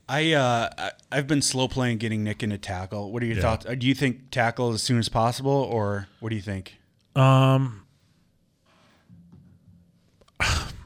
I uh, I've been slow playing getting Nick into tackle. What are your Yeah. thoughts? Uh, Do you think tackle as soon as possible, or what do you think? Um,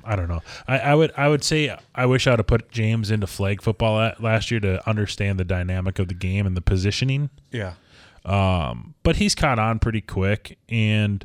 I don't know. I, I would I would say I wish I would have put James into flag football at, last year to understand the dynamic of the game and the positioning. Yeah. Um, but he's caught on pretty quick, and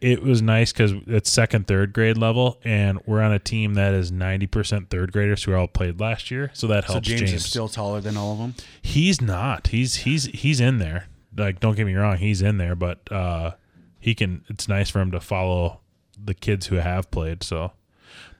it was nice because it's second, third grade level, and we're on a team that is ninety percent third graders who all played last year, so that So helps. James, James, is still taller than all of them. He's not. He's he's he's in there. Like don't get me wrong, he's in there, but uh he can it's nice for him to follow the kids who have played, so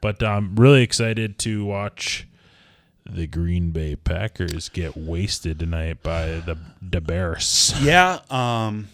but I'm really excited to watch the Green Bay Packers get wasted tonight by the the Bears. Yeah. Um,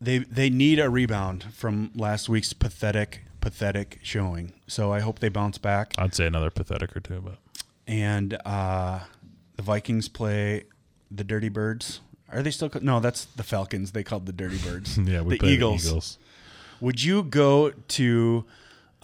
they they need a rebound from last week's pathetic pathetic showing. So I hope they bounce back. I'd say another pathetic or two, but And uh, the Vikings play the Dirty Birds. Are they still? ca- No, that's the Falcons. They called the Dirty Birds. Yeah, we the play the Eagles. Eagles. Would you go to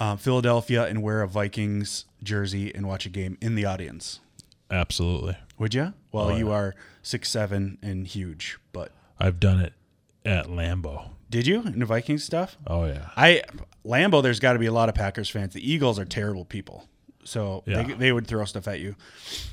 um, Philadelphia and wear a Vikings jersey and watch a game in the audience? absolutely. Would you? Well, Oh, you yeah. are six seven and huge, but I've done it at Lambeau. did you in the Vikings stuff? Oh yeah. I Lambeau. There's got to be a lot of Packers fans. The Eagles are terrible people, so Yeah. they, they would throw stuff at you.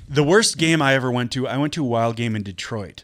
The worst game I ever went to, I went to a wild game in Detroit,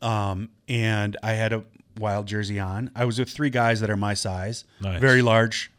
um, and I had a wild jersey on. I was with three guys that are my size, Nice. very large,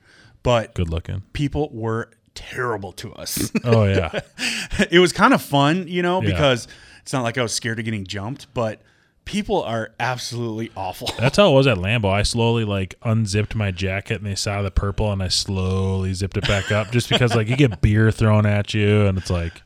but Good looking. people were terrible to us. Oh yeah. it was kind of fun, you know, Yeah. because it's not like I was scared of getting jumped, but people are absolutely awful. That's how it was at Lambeau. I slowly like unzipped my jacket and they saw the purple and I slowly zipped it back up just because like you get beer thrown at you and it's like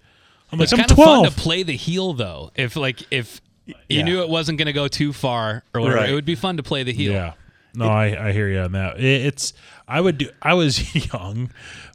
I'm like It's I'm kind of fun 12. to play the heel though. If like if You Yeah. knew it wasn't going to go too far or whatever. Right. It would be fun to play the heel. Yeah. No, I, I hear you on that. It, it's I would do. I was young,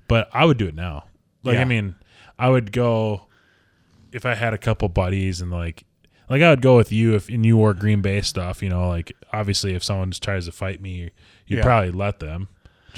but I would do it now. Like Yeah. I mean, I would go if I had a couple buddies and like like I would go with you if and you wore Green Bay stuff. You know, like obviously if someone tries to fight me, you'd Yeah. probably let them.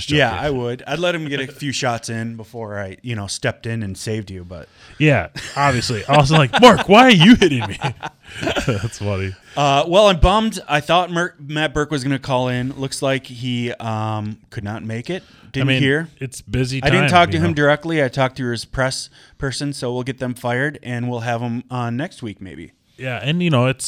Yeah. I would. I'd let him get a few shots in before I, you know, stepped in and saved you. But yeah, obviously. I was like, Mark, why are you hitting me? That's funny. Uh, well, I'm bummed. I thought Mer- Matt Birk was going to call in. Looks like he um, could not make it. Didn't I mean, hear. it's busy. I didn't talk to him know? directly. I talked to his press person, so we'll get them fired and we'll have them on next week, maybe. Yeah, and you know, it's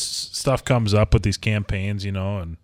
stuff comes up with these campaigns, you know, and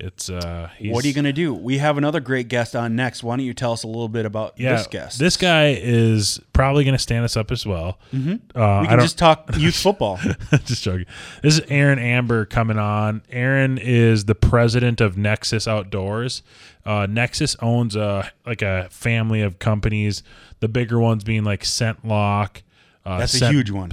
it's uh he's, what are you going to do? We have another great guest on next. Why don't you tell us a little bit about yeah, this guest? This guy is probably going to stand us up as well. Mm-hmm. Uh, we I can just talk youth football. just joking. This is Aaron Ambur coming on. Aaron is the president of Nexus Outdoors. Uh, Nexus owns a like a family of companies. The bigger ones being like Scentlok. Uh, That's a huge one.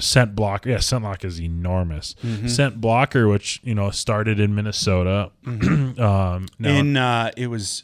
Scent Blocker. Yeah, Scentlok is enormous. Mm-hmm. Scent Blocker, which you know started in Minnesota. um, now- in uh, it was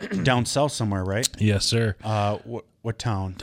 down south somewhere, right? yes, sir. Uh, what what town?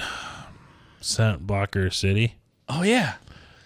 Scent Blocker City. Oh yeah,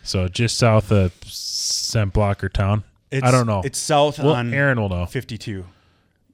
So just south of Scent Blocker Town. it's, I don't know. It's south well, on Aaron will know. 52.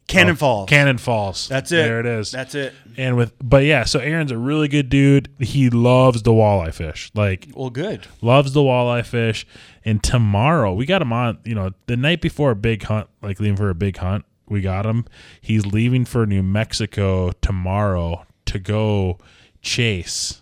Cannon Falls. Cannon Falls. That's it. There it is. That's it. and with but yeah, so Aaron's a really good dude. He loves the walleye fish. Like Well, good. loves the walleye fish. And tomorrow we got him on, you know, the night before a big hunt, like leaving for a big hunt, we got him. He's leaving for New Mexico tomorrow to go chase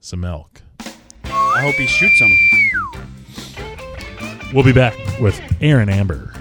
some elk. I hope he shoots them. We'll be back with Aaron Ambur.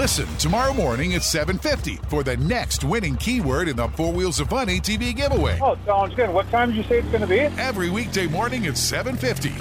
Listen tomorrow morning at 7:50 for the next winning keyword in the Four Wheels of Funny TV giveaway. Oh, sounds good. What time did you say it's going to be? Every weekday morning at 7:50.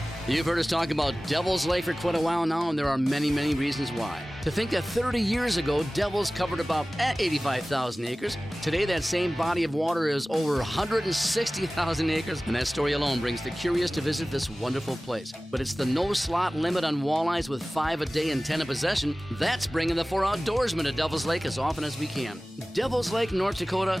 You've heard us talk about Devil's Lake for quite a while now, and there are many, many reasons why. To think that 30 years ago, Devils covered about eh, 85,000 acres. Today, that same body of water is over 160,000 acres, and that story alone brings the curious to visit this wonderful place. But it's the no slot limit on walleyes with five a day and 10 a possession that's bringing the four outdoorsmen to Devil's Lake as often as we can. Devil's Lake, North Dakota,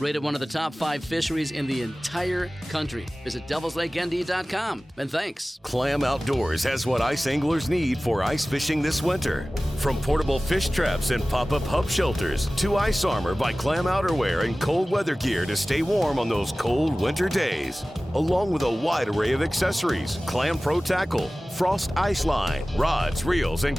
rated one of the top five fisheries in the entire country. Visit devilslakend.com, and thanks. Clam Outdoors has what ice anglers need for ice fishing this winter. From portable fish traps and pop up hub shelters to ice armor by Clam Outerwear and cold weather gear to stay warm on those cold winter days. Along with a wide array of accessories Clam Pro Tackle, Frost Ice Line, rods, reels, and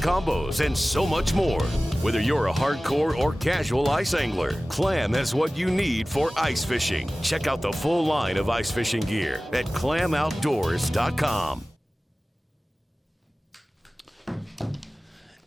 combos, and so much more. Whether you're a hardcore or casual ice angler, Clam has what you need for ice fishing. Check out the full line of ice fishing gear at clamoutdoors.com.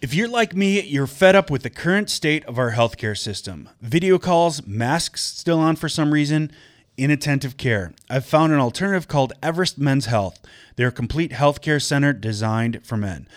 If you're like me, you're fed up with the current state of our healthcare system. Video calls, masks still on for some reason, inattentive care. I've found an alternative called Everest Men's Health. They're a complete healthcare center designed for men.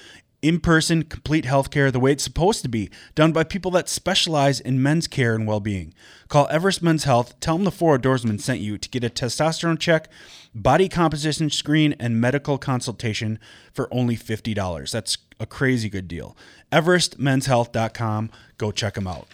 In person, complete healthcare the way it's supposed to be, done by people that specialize in men's care and well being. Call Everest Men's Health, tell them the Four Outdoorsman sent you to get a testosterone check, body composition screen, and medical consultation for only $50. That's a crazy good deal. EverestMen'sHealth.com. Go check them out.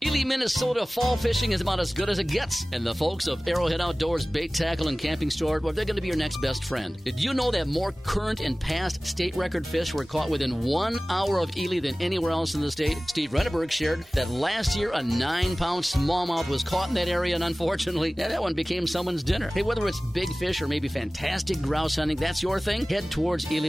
Ely, Minnesota fall fishing is about as good as it gets. And the folks of Arrowhead Outdoors Bait Tackle and Camping Store, well, they're going to be your next best friend. Did you know that more current and past state record fish were caught within one hour of Ely than anywhere else in the state? Steve Renneberg shared that last year a nine pound smallmouth was caught in that area, and unfortunately, yeah, that one became someone's dinner. Hey, whether it's big fish or maybe fantastic grouse hunting, that's your thing. Head towards Ely,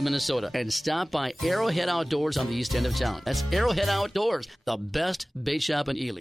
Minnesota, and stop by Arrowhead Outdoors on the east end of town. That's Arrowhead Outdoors, the best bait shop in Ely.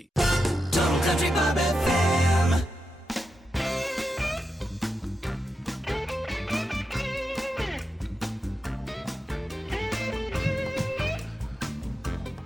Total Country Bob FM.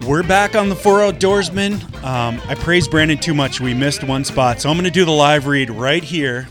We're back on the Four Outdoorsmen. Um, I praised Brandon too much. We missed one spot. So I'm going to do the live read right here.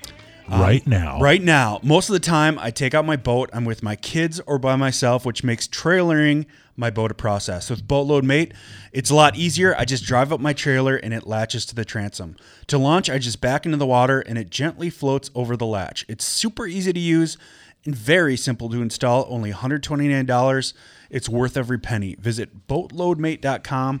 right now. Right now, most of the time, I take out my boat. I'm with my kids or by myself, which makes trailering my boat to process. With Boatload Mate, it's a lot easier. I just drive up my trailer and it latches to the transom. To launch, I just back into the water and it gently floats over the latch. It's super easy to use and very simple to install. Only $129. It's worth every penny. Visit boatloadmate.com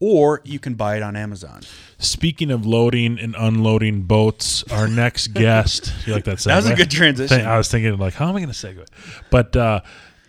or you can buy it on Amazon. Speaking of loading and unloading boats, our next guest. You like that? Segue? That was a good transition. I was thinking like, how am I going to segue? But uh,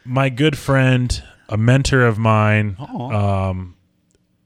my good friend, a mentor of mine, um,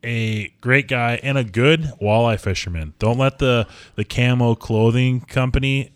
a great guy, and a good walleye fisherman. Don't let the the camo clothing company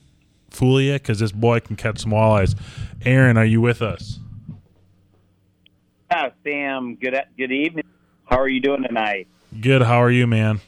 fool you, because this boy can catch some walleyes. Aaron, are you with us? Yeah, Sam. Good good evening. How are you doing tonight? Good. How are you, man?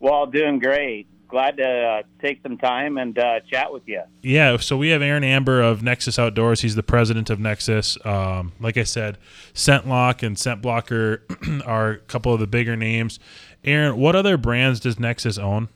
Well, doing great. Glad to uh, take some time and uh, chat with you. Yeah, so we have Aaron Ambur of Nexus Outdoors. He's the president of Nexus. Um, like I said, Scentlok and Scent Blocker are a couple of the bigger names. Aaron, what other brands does Nexus own?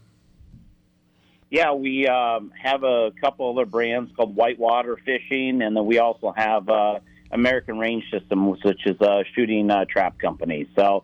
Yeah, we um, have a couple other brands called Whitewater Fishing, and then we also have uh, American Range Systems, which is a shooting uh, trap company. So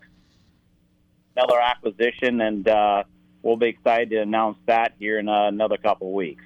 another acquisition, and uh, we'll be excited to announce that here in uh, another couple of weeks.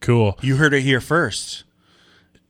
Cool. You heard it here first.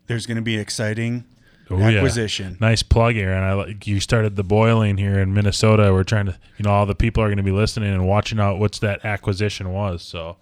There's going to be an exciting Oh, yeah. acquisition. Nice plug, Aaron. I like you started the boiling here in Minnesota. We're trying to, you know, all the people are going to be listening and watching out what's that acquisition was. So,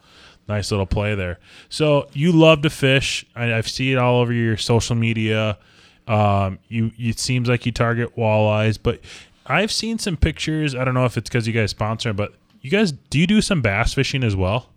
nice little play there. So, you love to fish. I, I've seen it all over your social media. Um, you, it seems like you target walleyes, but I've seen some pictures. I don't know if it's because you guys sponsor, but you guys do you do some bass fishing as well?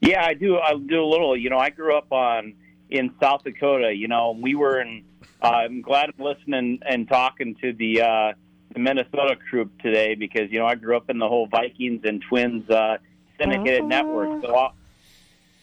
Yeah, I do. I do a little. You know, I grew up on in South Dakota. You know, we were in. Uh, I'm glad I'm listening and talking to the uh, the Minnesota group today because you know I grew up in the whole Vikings and Twins uh, syndicated network. So, I'll,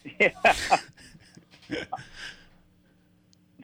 yeah.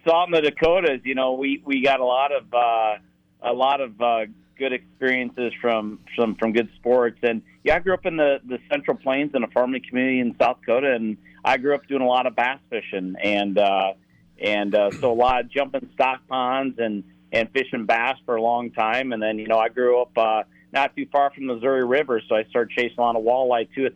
so out in the Dakotas, you know, we we got a lot of uh, a lot of uh, good experiences from from from good sports. And yeah, I grew up in the the Central Plains in a farming community in South Dakota, and I grew up doing a lot of bass fishing and uh, and uh, so a lot of jumping stock ponds and and fishing bass for a long time. And then you know I grew up uh, not too far from the Missouri River, so I started chasing a lot of walleye too at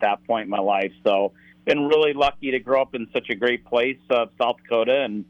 that point in my life. So been really lucky to grow up in such a great place, uh, South Dakota, and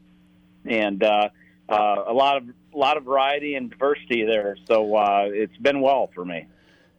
and uh, uh, a lot of a lot of variety and diversity there. So uh, it's been well for me.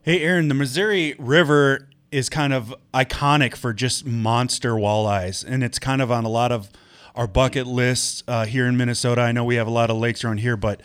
Hey, Aaron, the Missouri River is kind of iconic for just monster walleyes, and it's kind of on a lot of our bucket lists uh, here in Minnesota. I know we have a lot of lakes around here, but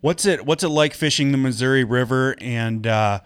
what's it what's it like fishing the Missouri River? And uh,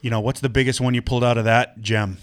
you know, what's the biggest one you pulled out of that gem?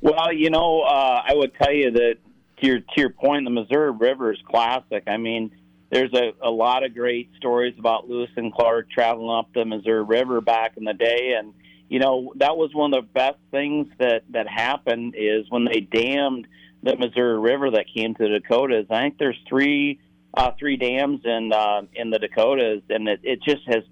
Well, you know, uh, I would tell you that to your to your point, the Missouri River is classic. I mean, there's a, a lot of great stories about Lewis and Clark traveling up the Missouri River back in the day, and you know that was one of the best things that that happened is when they dammed the Missouri River that came to the Dakotas. I think there's three uh, three dams in uh, in the Dakotas, and it, it just has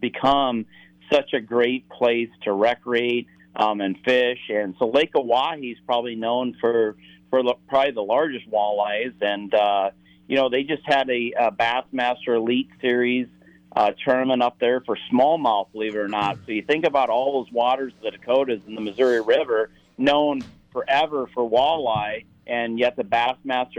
become such a great place to recreate um, and fish. And so Lake Oahe is probably known for for the, probably the largest walleyes. And uh, you know they just had a, a Bassmaster Elite Series uh, tournament up there for smallmouth, believe it or not. So you think about all those waters of the Dakotas and the Missouri River, known forever for walleye, and yet the Bassmaster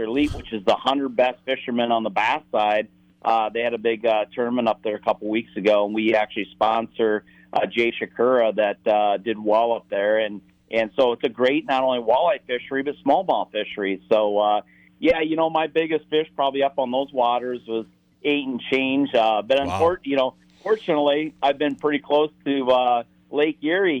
Elite, which is the hundred best fishermen on the bass side. Uh, they had a big uh, tournament up there a couple weeks ago, and we actually sponsor uh, Jay Przekurat that uh, did well up there, and and so it's a great not only walleye fishery but smallmouth fishery. So uh, yeah, you know my biggest fish probably up on those waters was eight and change, uh, but unfor- you know fortunately I've been pretty close to uh, Lake Erie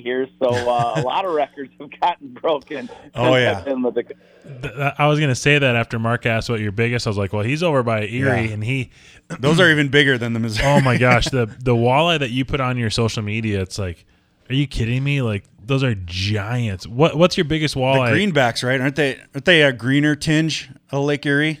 here, so uh, a lot of records have gotten broken. Oh, yeah. in the I was going to say that after Mark asked what your biggest, I was like, well, he's over by Erie, Yeah. and he. Those are even bigger than the Missouri. Oh my gosh, the the walleye that you put on your social media, it's like, are you kidding me? Like those are giants. What what's your biggest walleye? The walleye? greenbacks, right? Aren't they? Aren't they a greener tinge of Lake Erie?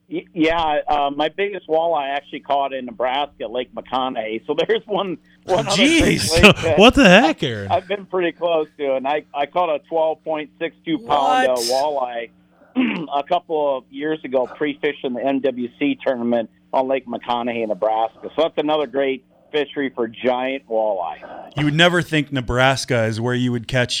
Y- Yeah, uh, my biggest walleye actually caught in Nebraska, Lake McConaughy. So there's one one other Jeez. Lake What the heck, Aaron? I've been pretty close to, and I I caught a 12.62 pound uh, walleye a couple of years ago, pre-fishing the NWC tournament on Lake McConaughy, Nebraska. So that's another great fishery for giant walleye. You would never think Nebraska is where you would catch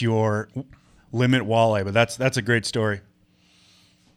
your limit walleye, but that's that's a great story.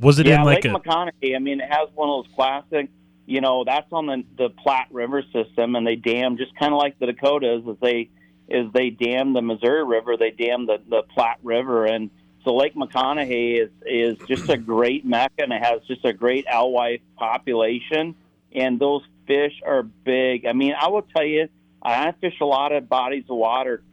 Was it yeah, in like Lake a McConaughy. I mean, it has one of those classic. You know, that's on the the Platte River system, and they dam just kind of like the Dakotas, as they as they dam the Missouri River, they dam the the Platte River, and so Lake McConaughy is is just a great mecca, and it has just a great alewife population, and those fish are big. I mean, I will tell you, I fish a lot of bodies of water.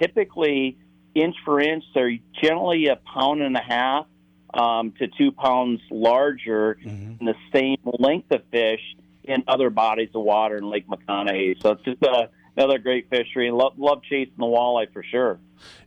Typically, inch for inch, they're generally a pound and a half um, to two pounds larger Mm-hmm. the same length of fish in other bodies of water in Lake McConaughy. So it's just a, another great fishery. Love, love chasing the walleye for sure.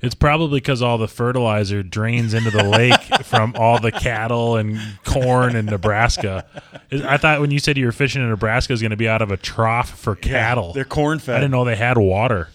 It's probably because all the fertilizer drains into the lake from all the cattle and corn in Nebraska. I thought when you said you were fishing in Nebraska, it was going to be out of a trough for cattle. they're corn fed. I didn't know they had water.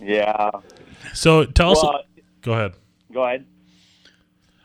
Yeah. So tell us. Go ahead. Go ahead.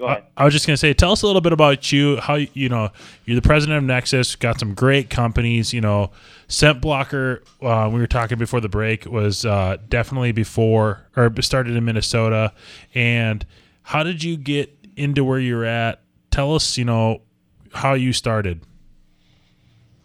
Go ahead. I was just going to say, tell us a little bit about you. How you- you know you're the president of Nexus. Got some great companies. You know, Scent Blocker. Uh, we were talking before the break was uh, definitely before or started in Minnesota. And how did you get into where you're at? Tell us, you know, how you started.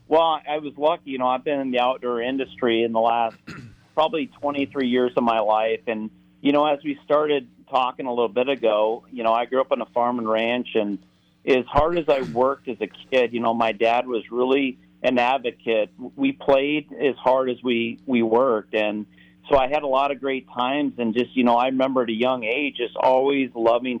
Well, I was lucky. You know, I've been in the outdoor industry in the last probably 23 years of my life. And, you know, as we started talking a little bit ago, you know, I grew up on a farm and ranch. And as hard as I worked as a kid, you know, my dad was really an advocate. We played as hard as we, we worked. And so I had a lot of great times. And just, you know, I remember at a young age just always loving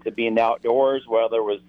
to be in the outdoors, whether it was,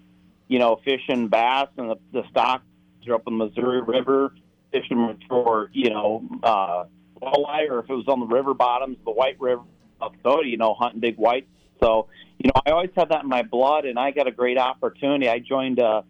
you know, fishing bass and the, the stock are up in the Missouri River, fishing for, you know, uh, walleye, or if it was on the river bottoms, the White River, South Dakota, you know, hunting big white. So, you know, I always had that in my blood, and I got a great opportunity. I joined uh,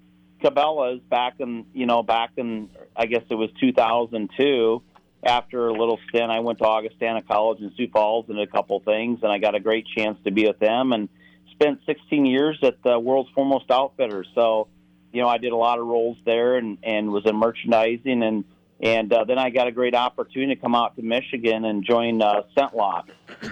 Cabela's back in, you know, back in, I guess it was 2002. After a little stint, I went to Augustana College in Sioux Falls and a couple things, and I got a great chance to be with them and spent 16 years at the world's foremost outfitter. So, you know, I did a lot of roles there and, and was in merchandising and and uh, then I got a great opportunity to come out to Michigan and join uh, Scentlok,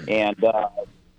and uh,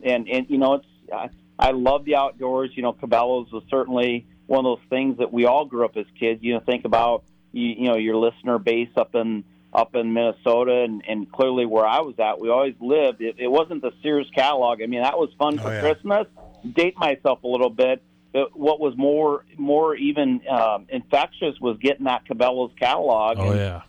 and and you know it's I, I love the outdoors. You know, Cabela's was certainly one of those things that we all grew up as kids. You know, think about you, you know your listener base up in up in Minnesota and, and clearly where I was at, we always lived. It, it wasn't the Sears catalog. I mean, that was fun for yeah. Christmas. Date myself a little bit. But what was more more even um, infectious was getting that Cabela's catalog. Oh and, yeah.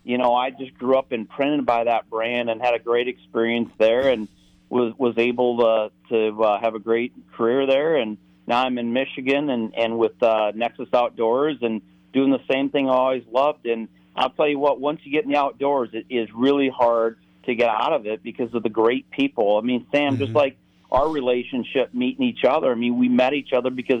you know, I just grew up imprinted by that brand and had a great experience there, and was was able to to uh, have a great career there. And now I'm in Michigan and and with uh, Nexus Outdoors and doing the same thing I always loved. And I'll tell you what, once you get in the outdoors, it is really hard to get out of it because of the great people. I mean, Sam, just like our relationship meeting each other. I mean, we met each other because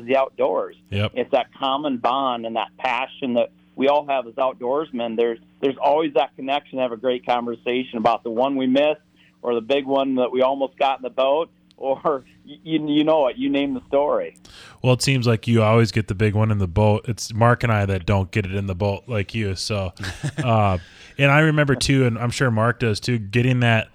of the outdoors. Yep. It's that common bond and that passion that we all have as outdoorsmen. There's there's always that connection. Have a great conversation about the one we missed, or the big one that we almost got in the boat, or you you know it. You name the story. Well, it seems like you always get the big one in the boat. It's Mark and I that don't get it in the boat like you. So, uh, and I remember too, and I'm sure Mark does too, getting that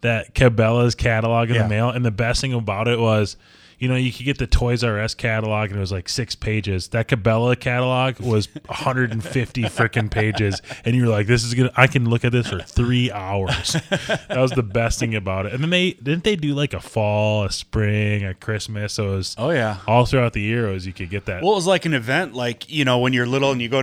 that Cabela's catalog in Yeah. the mail. And the best thing about it was, you know, you could get the Toys R Us catalog and it was like six pages. That Cabela catalog was 150 freaking pages, and you were like, "This is gonna, I can look at this for three hours." that was the best thing about it. And then they didn't they do like a fall, a spring, a Christmas. So it was Oh yeah. all throughout the year was you could get that. Well, it was like an event, like you know, when you're little and you go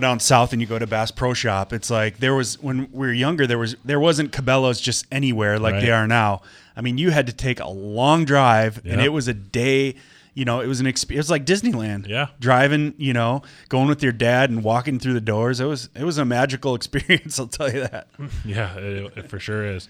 down south and you go to Bass Pro Shop. It's like there was when we were younger, there was there wasn't Cabela's just anywhere like they are now. I mean, you had to take a long drive, and it was a day. You know, it was an experience. It was like Disneyland. Yeah. driving. You know, going with your dad and walking through the doors. It was it was a magical experience. I'll tell you that. Yeah, it, it for sure is.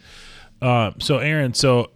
Uh, so, Aaron, so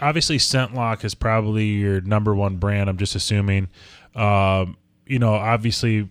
obviously Scentlok is probably your number one brand. I'm just assuming. Um, you know, obviously,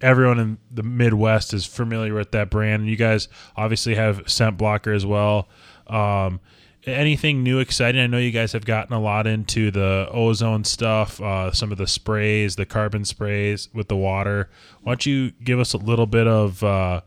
everyone in the Midwest is familiar with that brand. You guys obviously have Scent Blocker as well. Um, anything new exciting? I know you guys have gotten a lot into the ozone stuff, uh, some of the sprays, the carbon sprays with the water. Why don't you give us a little bit of, uh,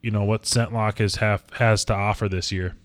you know, what Scentlok have has to offer this year?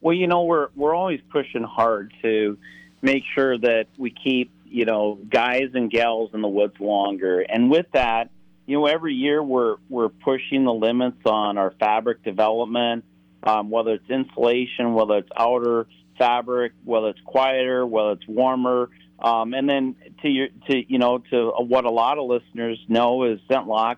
Well, you know, we're we're always pushing hard to make sure that we keep you know guys and gals in the woods longer, and with that, you know, every year we're we're pushing the limits on our fabric development, um, whether it's insulation, whether it's outer fabric, whether it's quieter, whether it's warmer. Um, and then to your, to you know, to what a lot of listeners know is Scentlok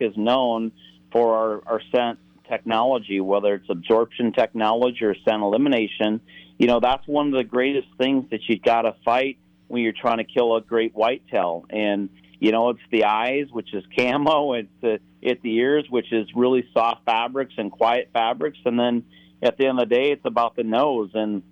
is known for our, our scent technology, whether it's absorption technology or scent elimination. You know, that's one of the greatest things that you've got to fight when you're trying to kill a great whitetail. And you know, it's the eyes, which is camo. It's the it's the ears, which is really soft fabrics and quiet fabrics. And then at the end of the day, it's about the nose. And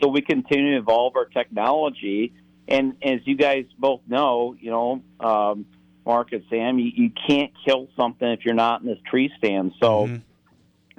so we continue to evolve our technology. And as you guys both know, you know, um, Mark and Sam, you, you can't kill something if you're not in this tree stand. So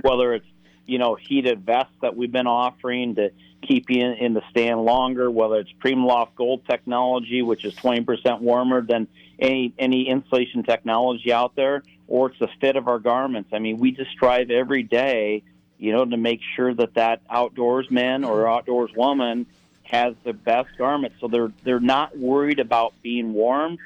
whether it's you know heated vests that we've been offering to keep you in, in the stand longer, whether it's Primaloft Gold technology, which is 20% warmer than any any insulation technology out there, or it's the fit of our garments. I mean, we just strive every day, you know, to make sure that that outdoorsman or outdoors woman has the best garments, so they're they're not worried about being warm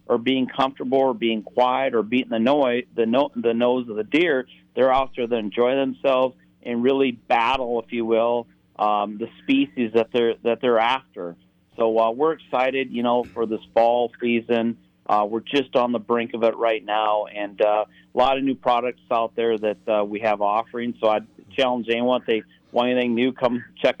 or being comfortable or being quiet or beating the noise the no, the nose of the deer. They're out there to enjoy themselves and really battle, if you will, um, the species that they're that they're after. So uh, we're excited, you know, for this fall season. Uh, we're just on the brink of it right now, and uh, a lot of new products out there that uh, we have offering. So I challenge anyone if they want anything new, come check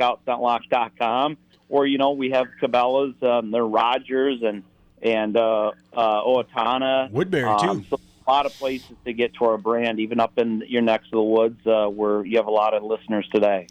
out scentlok.com. Or you know, we have Cabela's, um, they're Rogers and and uh, uh, Owatonna, Woodbury, um, too. So a lot of places to get to our brand, even up in your neck of the woods, uh, where you have a lot of listeners today.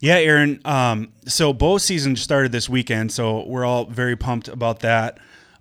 Yeah, Aaron. Um, so bow season started this weekend, so we're all very pumped about that.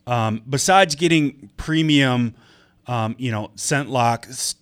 Um, besides getting premium, um, you know, Scentlok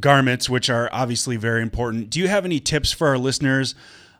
garments, which are obviously very important, do you have any tips for our listeners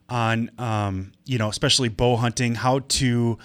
on, um, you know, especially bow hunting, how to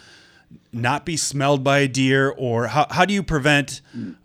not be smelled by a deer, or how how do you prevent,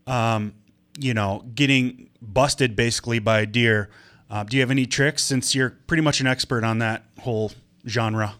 um, you know, getting busted basically by a deer? Uh, do you have any tricks since you're pretty much an expert on that whole genre?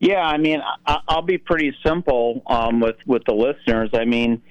Yeah, I mean, I, I'll be pretty simple um, with with the listeners. I mean,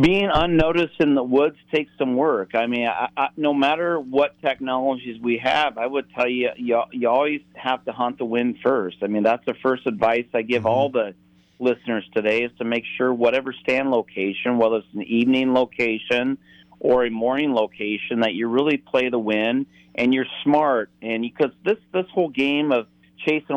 being unnoticed in the woods takes some work. I mean, I, I, no matter what technologies we have, I would tell you, you, you always have to hunt the wind first. I mean, that's the first advice I give all the listeners today is to make sure whatever stand location, whether it's an evening location or a morning location, that you really play the wind and you're smart. And because this this whole game of chasing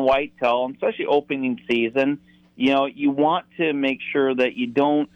whitetail, especially opening season, you know, you want to make sure that you don't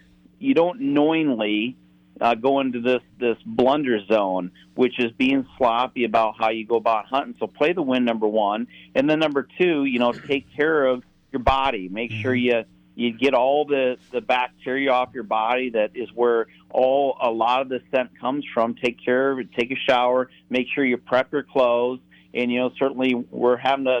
you don't knowingly uh, go into this this blunder zone, which is being sloppy about how you go about hunting. So play the wind, number one, and then number two, you know, take care of your body. Make sure you you get all the the bacteria off your body. That is where all a lot of the scent comes from. Take care of it. Take a shower. Make sure you prep your clothes. And you know, certainly we're having a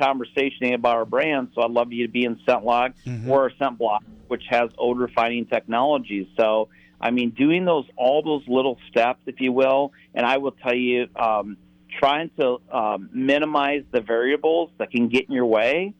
conversation about our brand, so I'd love you to be in Scentlok or Scent Block, which has odor finding technologies. So, I mean, doing those all those little steps, if you will, and I will tell you, um, trying to um, minimize the variables that can get in your way.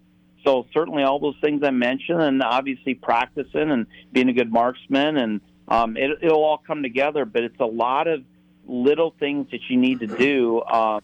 So certainly all those things I mentioned, and obviously practicing and being a good marksman, and um, it, it'll all come together. But it's a lot of little things that you need to do uh,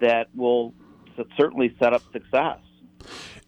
that will certainly set up success.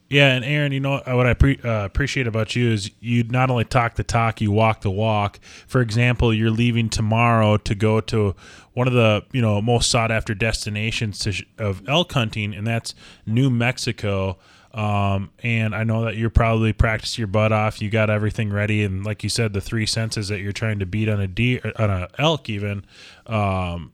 Yeah, and Aaron, you know what I pre- uh, appreciate about you is you not only talk the talk, you walk the walk. For example, you're leaving tomorrow to go to one of the you know most sought after destinations sh- of elk hunting, and that's New Mexico. Um, and I know that you're probably practicing your butt off. You got everything ready, and like you said, the three senses that you're trying to beat on a deer, on a elk, even. Um,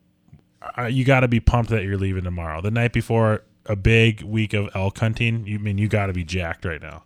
uh, you got to be pumped that you're leaving tomorrow. The night before a big week of elk hunting, you I mean you got to be jacked right now.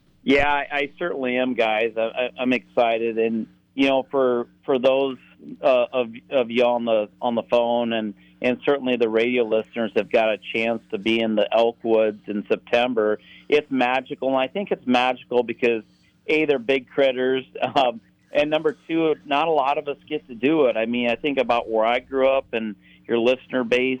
Yeah, I, I certainly am, guys. I, I'm excited, and you know, for for those uh, of of you on the on the phone and and certainly the radio listeners have got a chance to be in the elk woods in September. It's magical, and I think it's magical because a they're big critters, um, and number two, not a lot of us get to do it. I mean, I think about where I grew up and your listener base,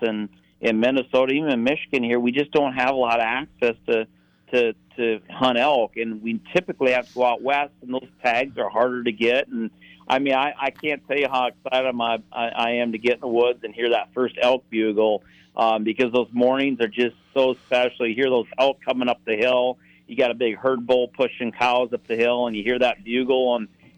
and in Minnesota, even in Michigan here, we just don't have a lot of access to to to hunt elk, and we typically have to go out west, and those tags are harder to get. And I mean, I, I can't tell you how excited I'm, I, I am to get in the woods and hear that first elk bugle, um, because those mornings are just so special. You hear those elk coming up the hill. You got a big herd bull pushing cows up the hill, and you hear that bugle, and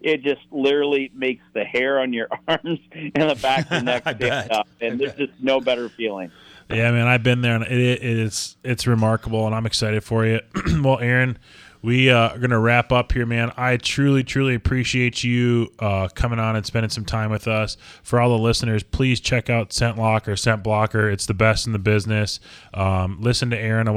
it just literally makes the hair on your arms and the back of your neck stand up. And there's just no better feeling. Yeah, man, I've been there, and it, it, it's it's remarkable, and I'm excited for you. well, Aaron, we uh, are gonna wrap up here, man. I truly, truly appreciate you uh, coming on and spending some time with us. For all the listeners, please check out Scentlok or Scent Blocker. It's the best in the business. Um, listen to Aaron and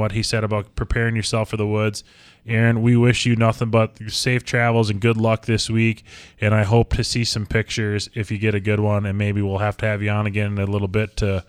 what he said about preparing yourself for the woods. Aaron, we wish you nothing but safe travels and good luck this week. And I hope to see some pictures if you get a good one. And maybe we'll have to have you on again in a little bit to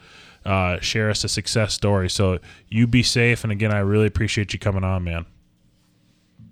uh, share us a success story. So you be safe. And again, I really appreciate you coming on, man.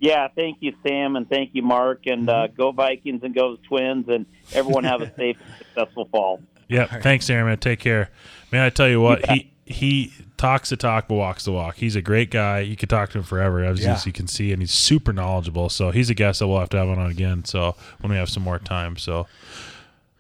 Yeah, thank you, Sam, and thank you, Mark, and uh, Mm-hmm. go Vikings and go Twins, and everyone have a safe, and successful fall. Yep. Thanks, Aaron. Man. Take care. Man, I tell you what, he he talks the talk but walks the walk. He's a great guy. You could talk to him forever, as, Yeah. you can see, and he's super knowledgeable. So he's a guest that we'll have to have on again. So when we have some more time. So,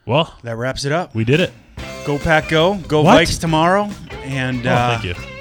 well, That wraps it up. we did it. Go Pack Go. Go What? Vikes tomorrow. And Oh, uh, thank you.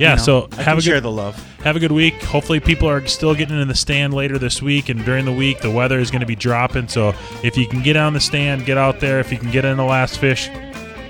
Yeah. you know, so I have can a good share the love. Have a good week. Hopefully, people are still getting in the stand later this week and during the week. The weather is going to be dropping, so if you can get on the stand, get out there. If you can get in the last fish,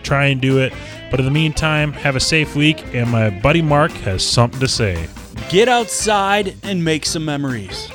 try and do it. But in the meantime, have a safe week. And my buddy Mark has something to say. Get outside and make some memories.